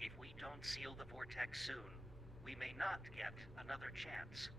If we don't seal the vortex soon, we may not get another chance.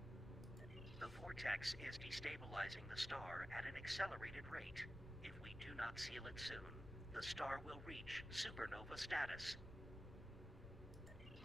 The vortex is destabilizing the star at an accelerated rate. If we do not seal it soon, the star will reach supernova status.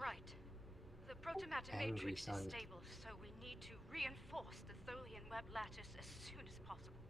Right. The protomatter matrix son. is stable, so we need to reinforce the Tholian web lattice as soon as possible.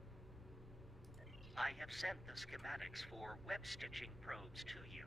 I have sent the schematics for web stitching probes to you.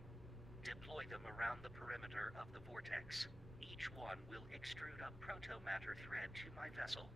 Deploy them around the perimeter of the vortex. Each one will extrude a protomatter thread to my vessel.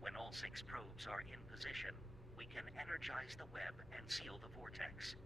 When all six probes are in position, we can energize the web and seal the vortex.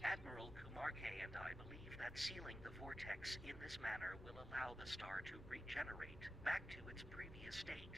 Admiral Kuumaarke and I believe that sealing the vortex in this manner will allow the star to regenerate back to its previous state.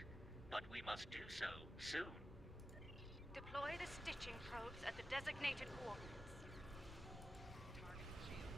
But we must do so soon. Deploy the stitching probes at the designated coordinates.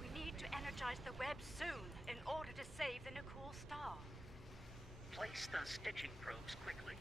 We need to energize the web soon in order to save the Nakul star. Place the stitching probes quickly,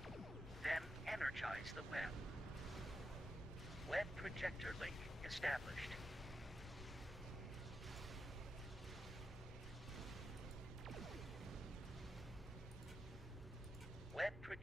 then energize the web. Web projector link established.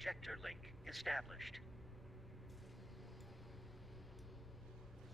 Projector link established.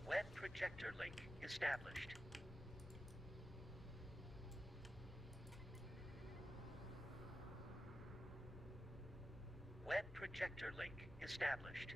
Web projector link established. Web projector link established.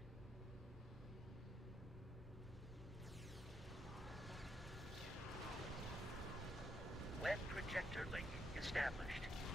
Web projector link established.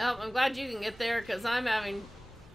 Oh, I'm glad you can get there, because I'm having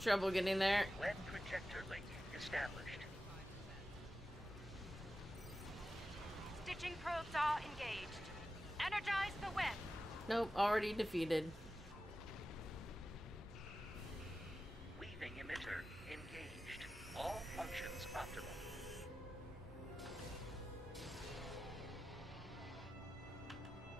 trouble getting there. Web projector link established. stitching probes are engaged. Energize the web. Nope, already defeated.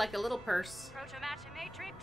Like a little purse. Protomatter matrix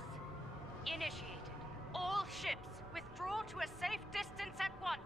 initiated. All ships withdraw to a safe distance at once.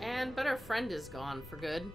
And but our friend is gone for good.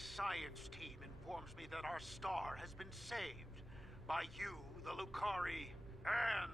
Science team informs me that our star has been saved by you, the Lukari, and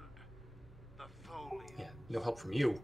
the Tholian. Yeah, no help from you.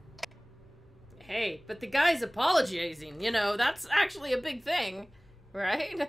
Hey, but the guy's apologizing. You know, that's actually a big thing, right?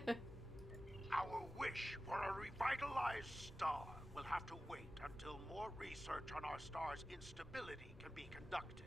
Our wish for a revitalized star will have to wait until more research on our star's instability can be conducted.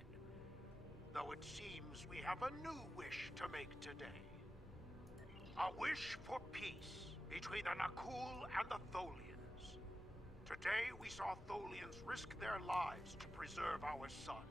Though it seems we have a new wish to make today. A wish for peace between the Nakul and the Tholians. Today we saw Tholians risk their lives to preserve our sun,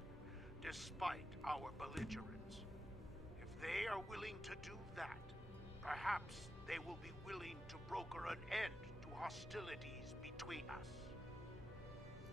despite our belligerence. If they are willing to do that, perhaps they will be willing to broker an end to hostilities between us.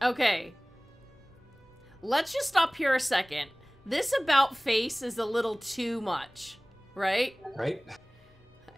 okay. Let's just stop here a second. This about face is a little too much, right? Right?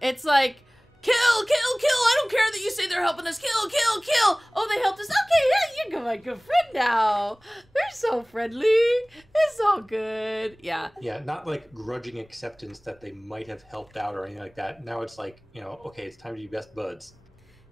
It's like, kill, kill, kill. I don't care that you say they're helping us. Kill, kill, kill. Oh, they helped us. Okay, yeah, you're my good friend now. They're so friendly. It's all good. Yeah. Yeah, not like grudging acceptance that they might have helped out or anything like that. Now it's like, you know, okay, it's time to be best buds.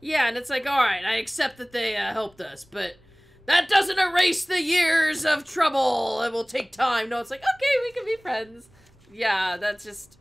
Yeah, and it's like, all right, I accept that they uh, helped us, but that doesn't erase the years of trouble. It will take time. No, it's like, okay, we can be friends. Yeah, that's just.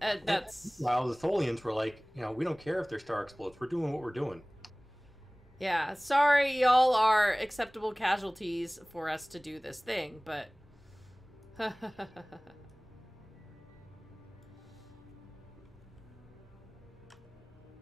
Uh, that's. While the Tholians were like, you know, we don't care if their star explodes. We're doing what we're doing. Yeah, sorry, y'all are acceptable casualties for us to do this thing, but. oh,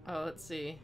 let's see.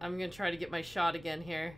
I'm gonna try to get my shot again here.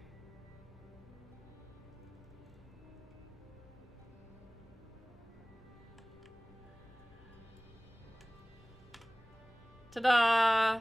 Ta-da!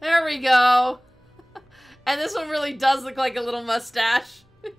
There we go. and this one really does look like a little mustache.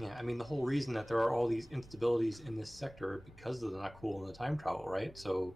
Yeah, I mean, the whole reason that there are all these instabilities in this sector because of the Nakul and the time travel, right? So,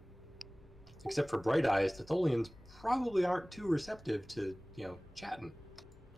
except for Bright Eyes, the Tholians probably aren't too receptive to, you know, chatting.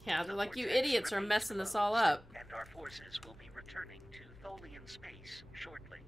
Yeah, they're like, you idiots are messing us closed, all up. And our forces will be returning to Tholian space shortly.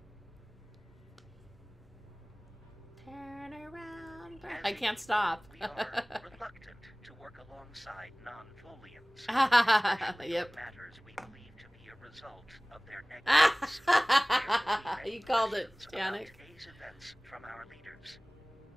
Turn around. As I a can't stop. we are reluctant to work alongside non-Tholians, Yep. on matters we believe to be a result of their negligence. Therefore, we You called it, questions Janik. today's events from our leaders.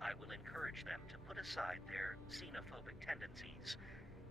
I will encourage them to put aside their xenophobic tendencies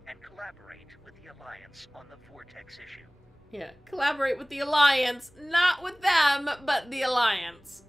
and collaborate with the Alliance on the Vortex issue. Yeah, collaborate with the Alliance. Not with them, but the Alliance.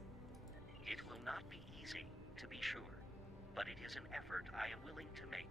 It will not be easy, to be sure, but it is an effort I am willing to make,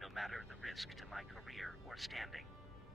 no matter the risk to my career or standing.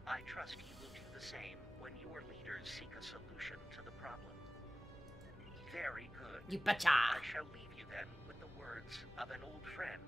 I trust you will do the same when your leaders seek a solution to the problem. Very good. You betcha. I shall leave you then with the words of an old friend.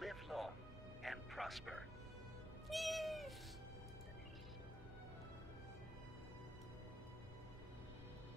Live long and prosper.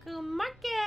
Kuumaarke.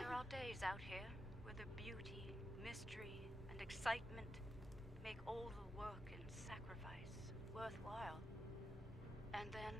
There are days out here where the beauty, mystery, and excitement make all the work and sacrifice worthwhile. And then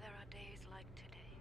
there are days like today.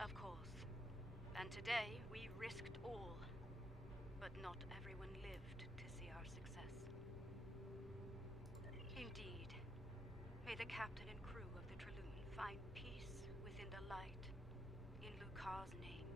Of course. And today we risked all. But not everyone lived to see our success. Indeed. May the captain and crew of the Traloon find peace within the light. In Lucar's name.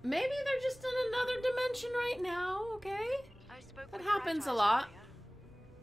Maybe they're just in another dimension right now, okay? I spoke That happens a lot. earlier,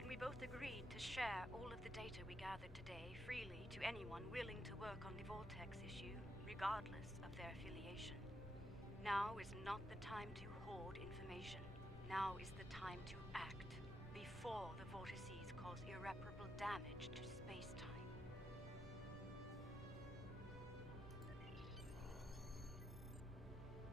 and we both agreed to share all of the data we gathered today freely to anyone willing to work on the Vortex issue, regardless of their affiliation. Now is not the time to hoard information. Now is the time to act, before the vortices cause irreparable damage to space-time.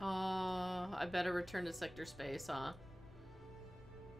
Oh, I better return to sector space, huh?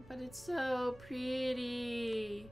But it's so pretty.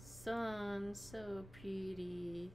Sun, so pretty.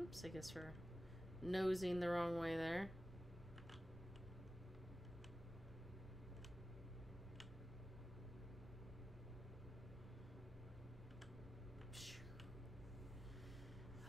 Oops, I guess we're nosing the wrong way there.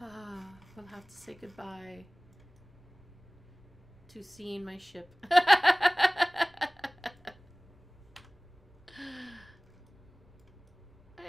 Ah, we'll have to say goodbye to seeing my ship. Hi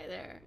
there.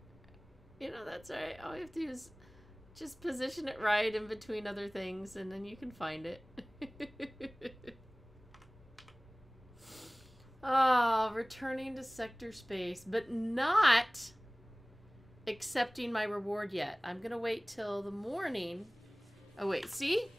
You know, that's alright. All we have to do is just position it right in between other things, and then you can find it. Ah, returning to sector space, but not accepting my reward yet. I'm gonna wait till the morning. Oh wait, see?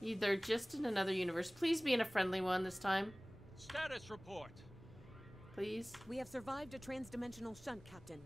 You- They're just in another universe. Please be in a friendly one this time. Status report. Please. We have survived a transdimensional shunt, Captain.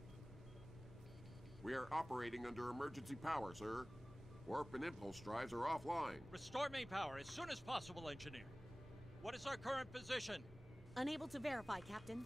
We are operating under emergency power, sir. Warp and impulse drives are offline. Restore main power as soon as possible, engineer. What is our current position? Unable to verify, Captain.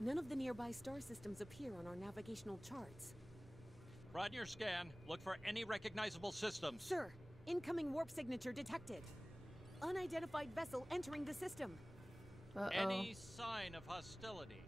None of the nearby star systems appear on our navigational charts. Run your scan. Look for any recognizable systems. Sir, incoming warp signature detected. Unidentified vessel entering the system. Uh-oh. Any sign of hostility?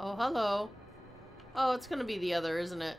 Oh, hello. Oh, it's gonna be the other, isn't it?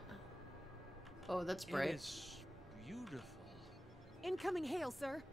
Oh, that's bright. It is beautiful. Incoming hail, sir.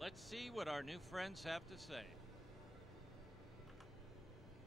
Let's see what our new friends have to say.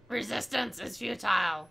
Resistance is futile.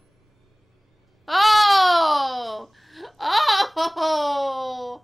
Oh! Oh!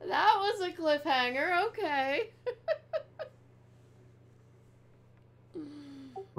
That was a cliffhanger. Okay.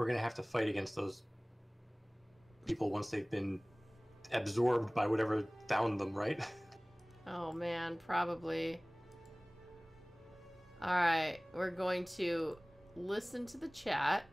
We're gonna have to fight against those people once they've been absorbed by whatever found them, right? oh man, probably. All right, we're going to listen to the chat.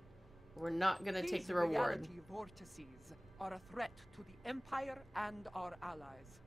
We're not going to take the reward. reality vortices are a threat to the Empire and our allies.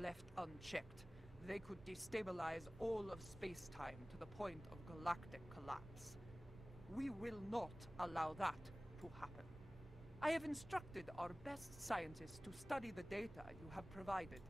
Left unchecked, they could destabilize all of space-time to the point of galactic collapse. We will not allow that to happen. I have instructed our best scientists to study the data you have provided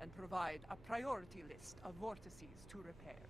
and provide a priority list of vortices to repair.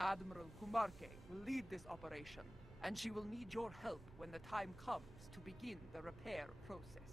Admiral Kuumaarke will lead this operation, and she will need your help when the time comes to begin the repair process.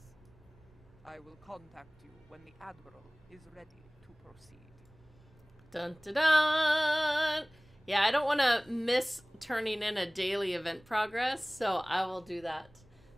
I will contact you when the Admiral is ready to proceed. Dun dun dun! Yeah, I don't want to miss turning in a daily event progress, so I will do that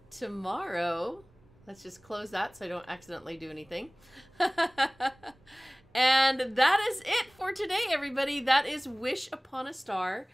tomorrow. Let's just close that so I don't accidentally do anything. and that is it for today, everybody. That is Wish Upon a Star.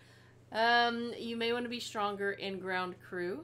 Um, you may want to be stronger in ground crew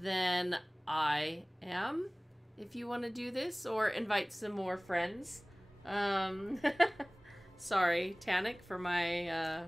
than I am if you want to do this, or invite some more friends. Um, sorry, Tanic, for my uh,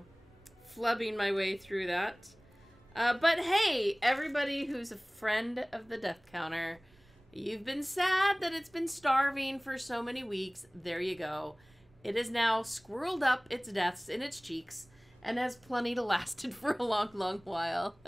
flubbing my way through that. Uh, but hey, everybody who's a friend of the Death Counter, you've been sad that it's been starving for so many weeks. There you go. It has now squirreled up its deaths in its cheeks and has plenty to last it for a long, long while.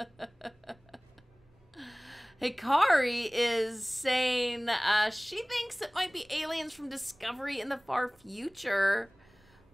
Hikari is saying, uh, she thinks it might be aliens from Discovery in the far future,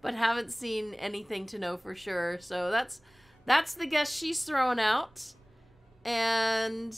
but haven't seen anything to know for sure. So that's that's the guess she's throwing out. And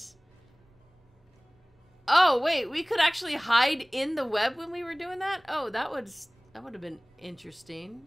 oh wait, we could actually hide in the web when we were doing that. Oh, that would that would have been interesting.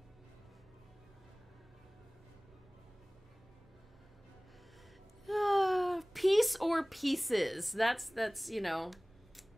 Uh, piece or pieces. That's that's you know,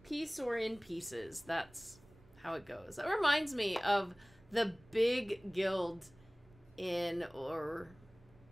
piece or in pieces. That's how it goes. That reminds me of the big guild in or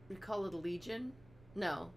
we call it a legion. No.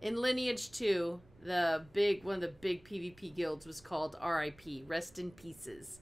In Lineage 2, the big one of the big PvP guilds was called RIP, Rest in Pieces.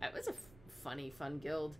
That was a funny, fun guild.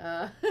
Uh,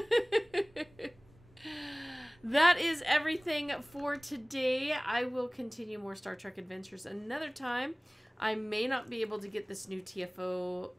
that is everything for today. I will continue more Star Trek adventures another time. I may not be able to get this new TFO.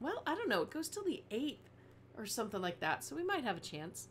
Well, I don't know. It goes till the 8th or something like that, so we might have a chance.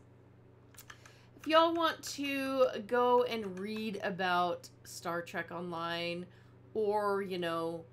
If y'all want to go and read about Star Trek Online or, you know,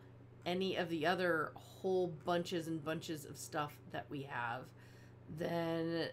any of the other whole bunches and bunches of stuff that we have, then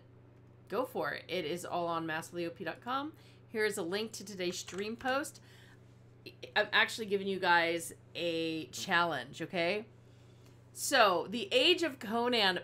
go for it. It is all on massivelyop.com. Here is a link to today's stream post. I'm actually giving you guys a challenge, okay? So, the Age of Conan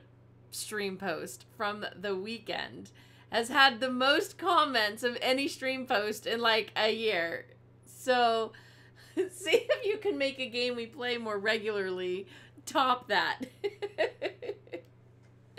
stream post from the weekend has had the most comments of any stream post in like a year. So, see if you can make a game we play more regularly top that.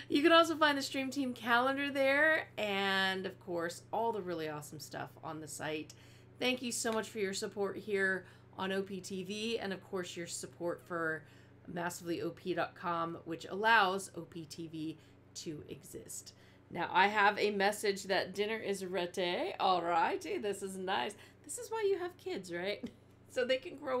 you can also find the Stream Team calendar there, and of course, all the really awesome stuff on the site. Thank you so much for your support here on OPTV, and of course, your support for massivelyop.com, which allows OPTV to exist. Now, I have a message that dinner is ready. All righty, this is nice. This is why you have kids, right? So they can grow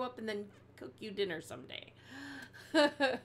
up and then cook you dinner someday.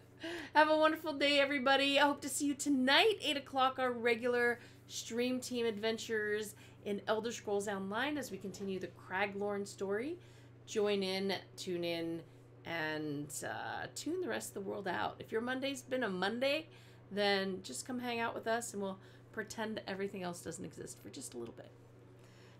Have a wonderful day, everybody. I hope to see you tonight, 8 o'clock, our regular stream team adventures in Elder Scrolls Online as we continue the Craglorn story. Join in, tune in, and uh, tune the rest of the world out. If your Monday's been a Monday, then just come hang out with us and we'll pretend everything else doesn't exist for just a little bit.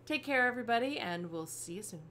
Take care, everybody, and we'll see you soon.